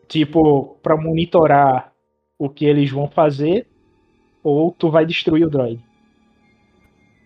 tipo, pra monitorar o que eles vão fazer, ou tu vai destruir o droid.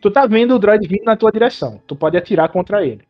Tu tá vendo o droid vindo na tua direção. Tu pode atirar contra ele.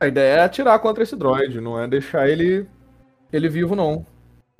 A ideia é atirar contra esse droid, não é deixar ele ele vivo não.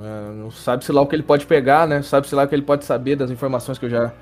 É, não sabe se lá o que ele pode pegar, né? Sabe se lá o que ele pode saber das informações que eu já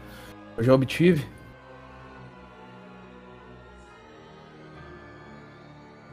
eu já obtive.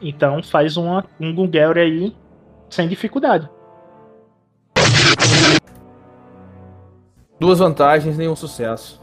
Então faz uma, um Gungelry aí sem dificuldade. Duas vantagens, nenhum sucesso.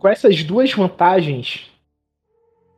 Com essas duas vantagens,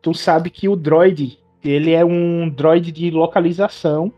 tu sabe que o droid, ele é um droid de localização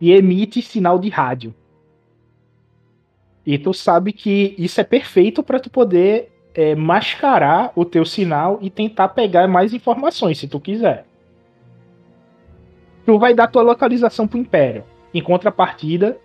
e emite sinal de rádio. E tu sabe que isso é perfeito para tu poder é, mascarar o teu sinal e tentar pegar mais informações, se tu quiser. Tu vai dar tua localização pro Império. Em contrapartida,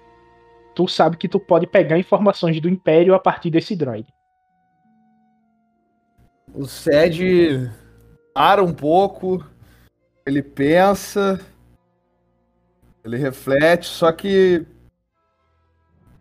tu sabe que tu pode pegar informações do Império a partir desse droid. O Sed para um pouco, ele pensa, ele reflete, só que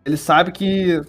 ele sabe que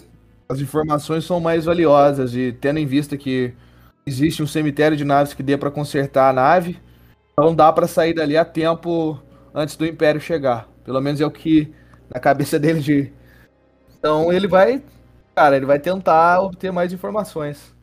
as informações são mais valiosas e tendo em vista que existe um cemitério de naves que dê para consertar a nave, não dá para sair dali a tempo antes do Império chegar. Pelo menos é o que na cabeça dele de. Então ele vai, cara, ele vai tentar obter mais informações.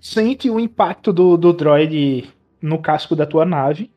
Sente o impacto do, do droid no casco da tua nave.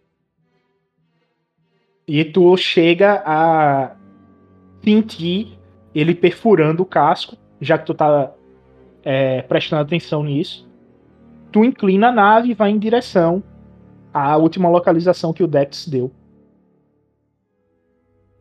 E tu chega a sentir ele perfurando o casco, já que tu tá é, prestando atenção nisso. Tu inclina a nave e vai em direção à última localização que o Dex deu.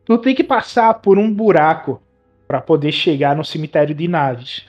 Tu tem que passar por um buraco para poder chegar no cemitério de naves.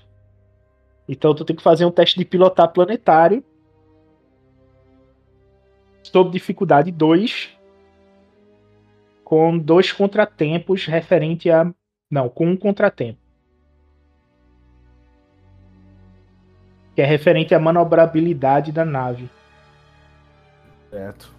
Então tu tem que fazer um teste de pilotar planetário. Sob dificuldade 2. Com dois contratempos referente a. Não, com um contratempo. Que é referente à manobrabilidade da nave. Certo.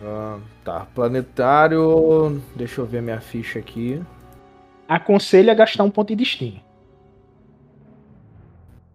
Ah, tá, planetário. Deixa eu ver minha ficha aqui. Aconselha gastar um ponto de destino.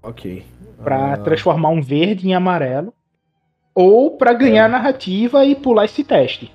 Ok. Pra Ah, transformar um verde em amarelo. Ou pra ganhar narrativa e pular esse teste.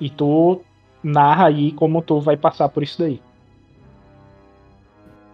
E tu narra aí como tu vai passar por isso daí.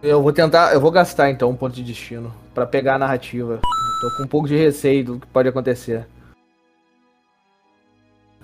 Eu vou tentar, eu vou gastar então um ponto de destino pra pegar a narrativa. Tô com um pouco de receio do que pode acontecer.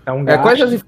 Então, É, quais, gasta- as, inf-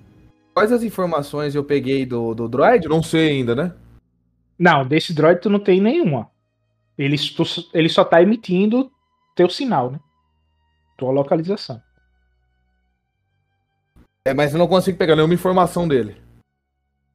quais as informações eu peguei do, do droid? Não sei ainda, né? Não, desse droid tu não tem nenhuma. Ele, ele só tá emitindo teu sinal, né? Tua localização. É, mas eu não consigo pegar nenhuma informação dele.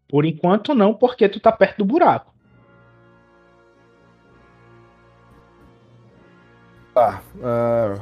Por enquanto não, porque tu tá perto do buraco. Tá. ah,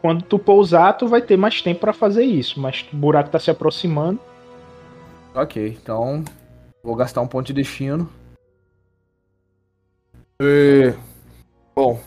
Quando tu pousar, tu vai ter mais tempo pra fazer isso, mas o buraco tá se aproximando. ok, então vou gastar um ponto de destino. E, bom,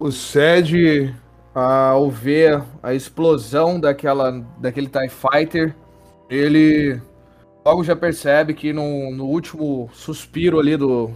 o Sed, ao ver a explosão daquela, daquele TIE Fighter, ele logo já percebe que no, no último suspiro ali do,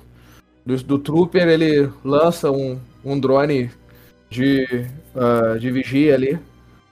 do, do Trooper, ele lança um, um drone de, ah, de vigia ali,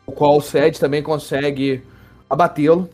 o qual o Sed também consegue abatê-lo.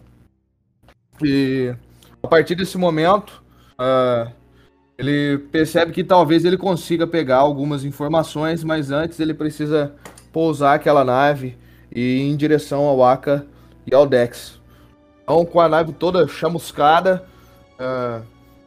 E a partir desse momento, ah, ele percebe que talvez ele consiga pegar algumas informações, mas antes ele precisa pousar aquela nave e ir em direção ao Aka e ao Dex. Então, com a nave toda chamuscada, ah,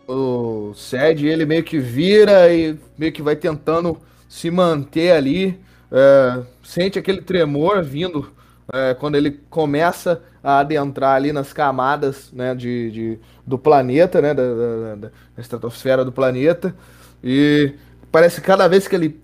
o Sed ele meio que vira e meio que vai tentando se manter ali. ah, sente aquele tremor vindo é, quando ele começa a adentrar ali nas camadas né, de, de- do planeta, né, da, da- da- estratosfera do planeta. E parece que cada vez que ele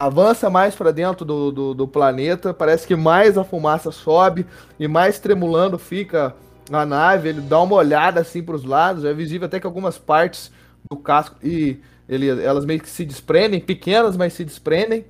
avança mais para dentro do, do, do planeta, parece que mais a fumaça sobe e mais tremulando fica a nave. Ele dá uma olhada assim para os lados, é visível até que algumas partes do casco e ele, elas meio que se desprendem, pequenas, mas se desprendem.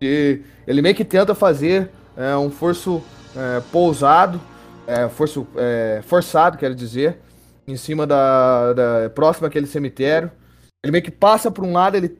E ele meio que tenta fazer é, um forço é, pousado, é, forço, é, forçado, quero dizer, em cima da, da próximo àquele cemitério. Ele meio que passa por um lado, ele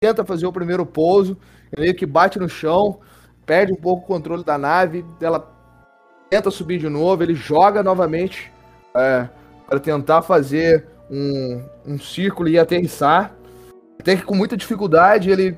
tenta fazer o primeiro pouso, ele meio que bate no chão, perde um pouco o controle da nave, ela tenta subir de novo, ele joga novamente é, para tentar fazer um, um círculo e aterrissar. Até que com muita dificuldade ele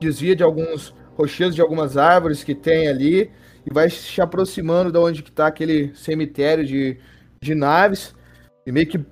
desvia de alguns rochedos de algumas árvores que tem ali e vai se aproximando de onde que tá aquele cemitério de, de naves e meio que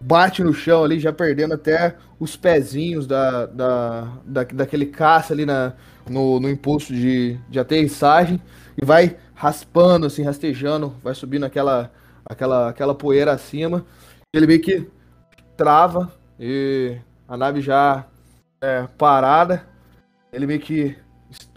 bate no chão ali, já perdendo até os pezinhos da, da, da, daquele caça ali na, no, no impulso de, de aterrissagem e vai raspando, assim, rastejando, vai subindo aquela, aquela, aquela poeira acima. Ele meio que trava e a nave já é, parada. Ele meio que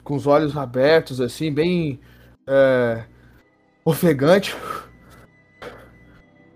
com os olhos abertos, assim, bem é, ofegante.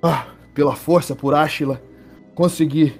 Ah, pela força, por Ashila, consegui.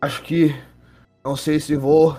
Acho que não sei se vou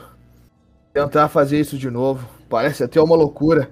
tentar fazer isso de novo. Parece até uma loucura.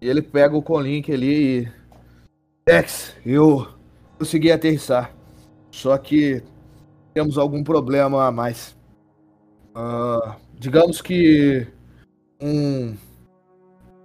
E ele pega o Colink ali e. Dex, eu consegui aterrissar. Só que temos algum problema a mais. Uh, digamos que um,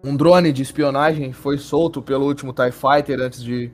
um drone de espionagem foi solto pelo último TIE Fighter antes de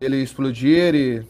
ele explodir e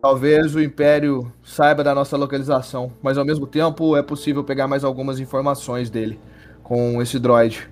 talvez o Império saiba da nossa localização, mas ao mesmo tempo é possível pegar mais algumas informações dele com esse droid.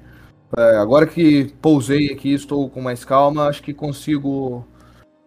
É, agora que pousei aqui, estou com mais calma, acho que consigo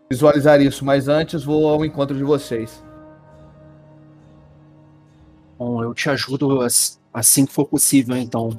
visualizar isso, mas antes vou ao encontro de vocês. Bom, eu te ajudo assim que for possível, então.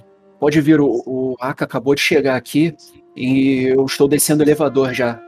Pode vir, o, o Aka acabou de chegar aqui e eu estou descendo o elevador já.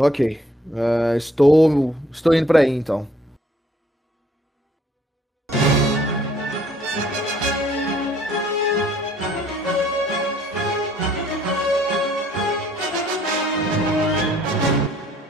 Ok. Uh, estou, estou indo para aí, então.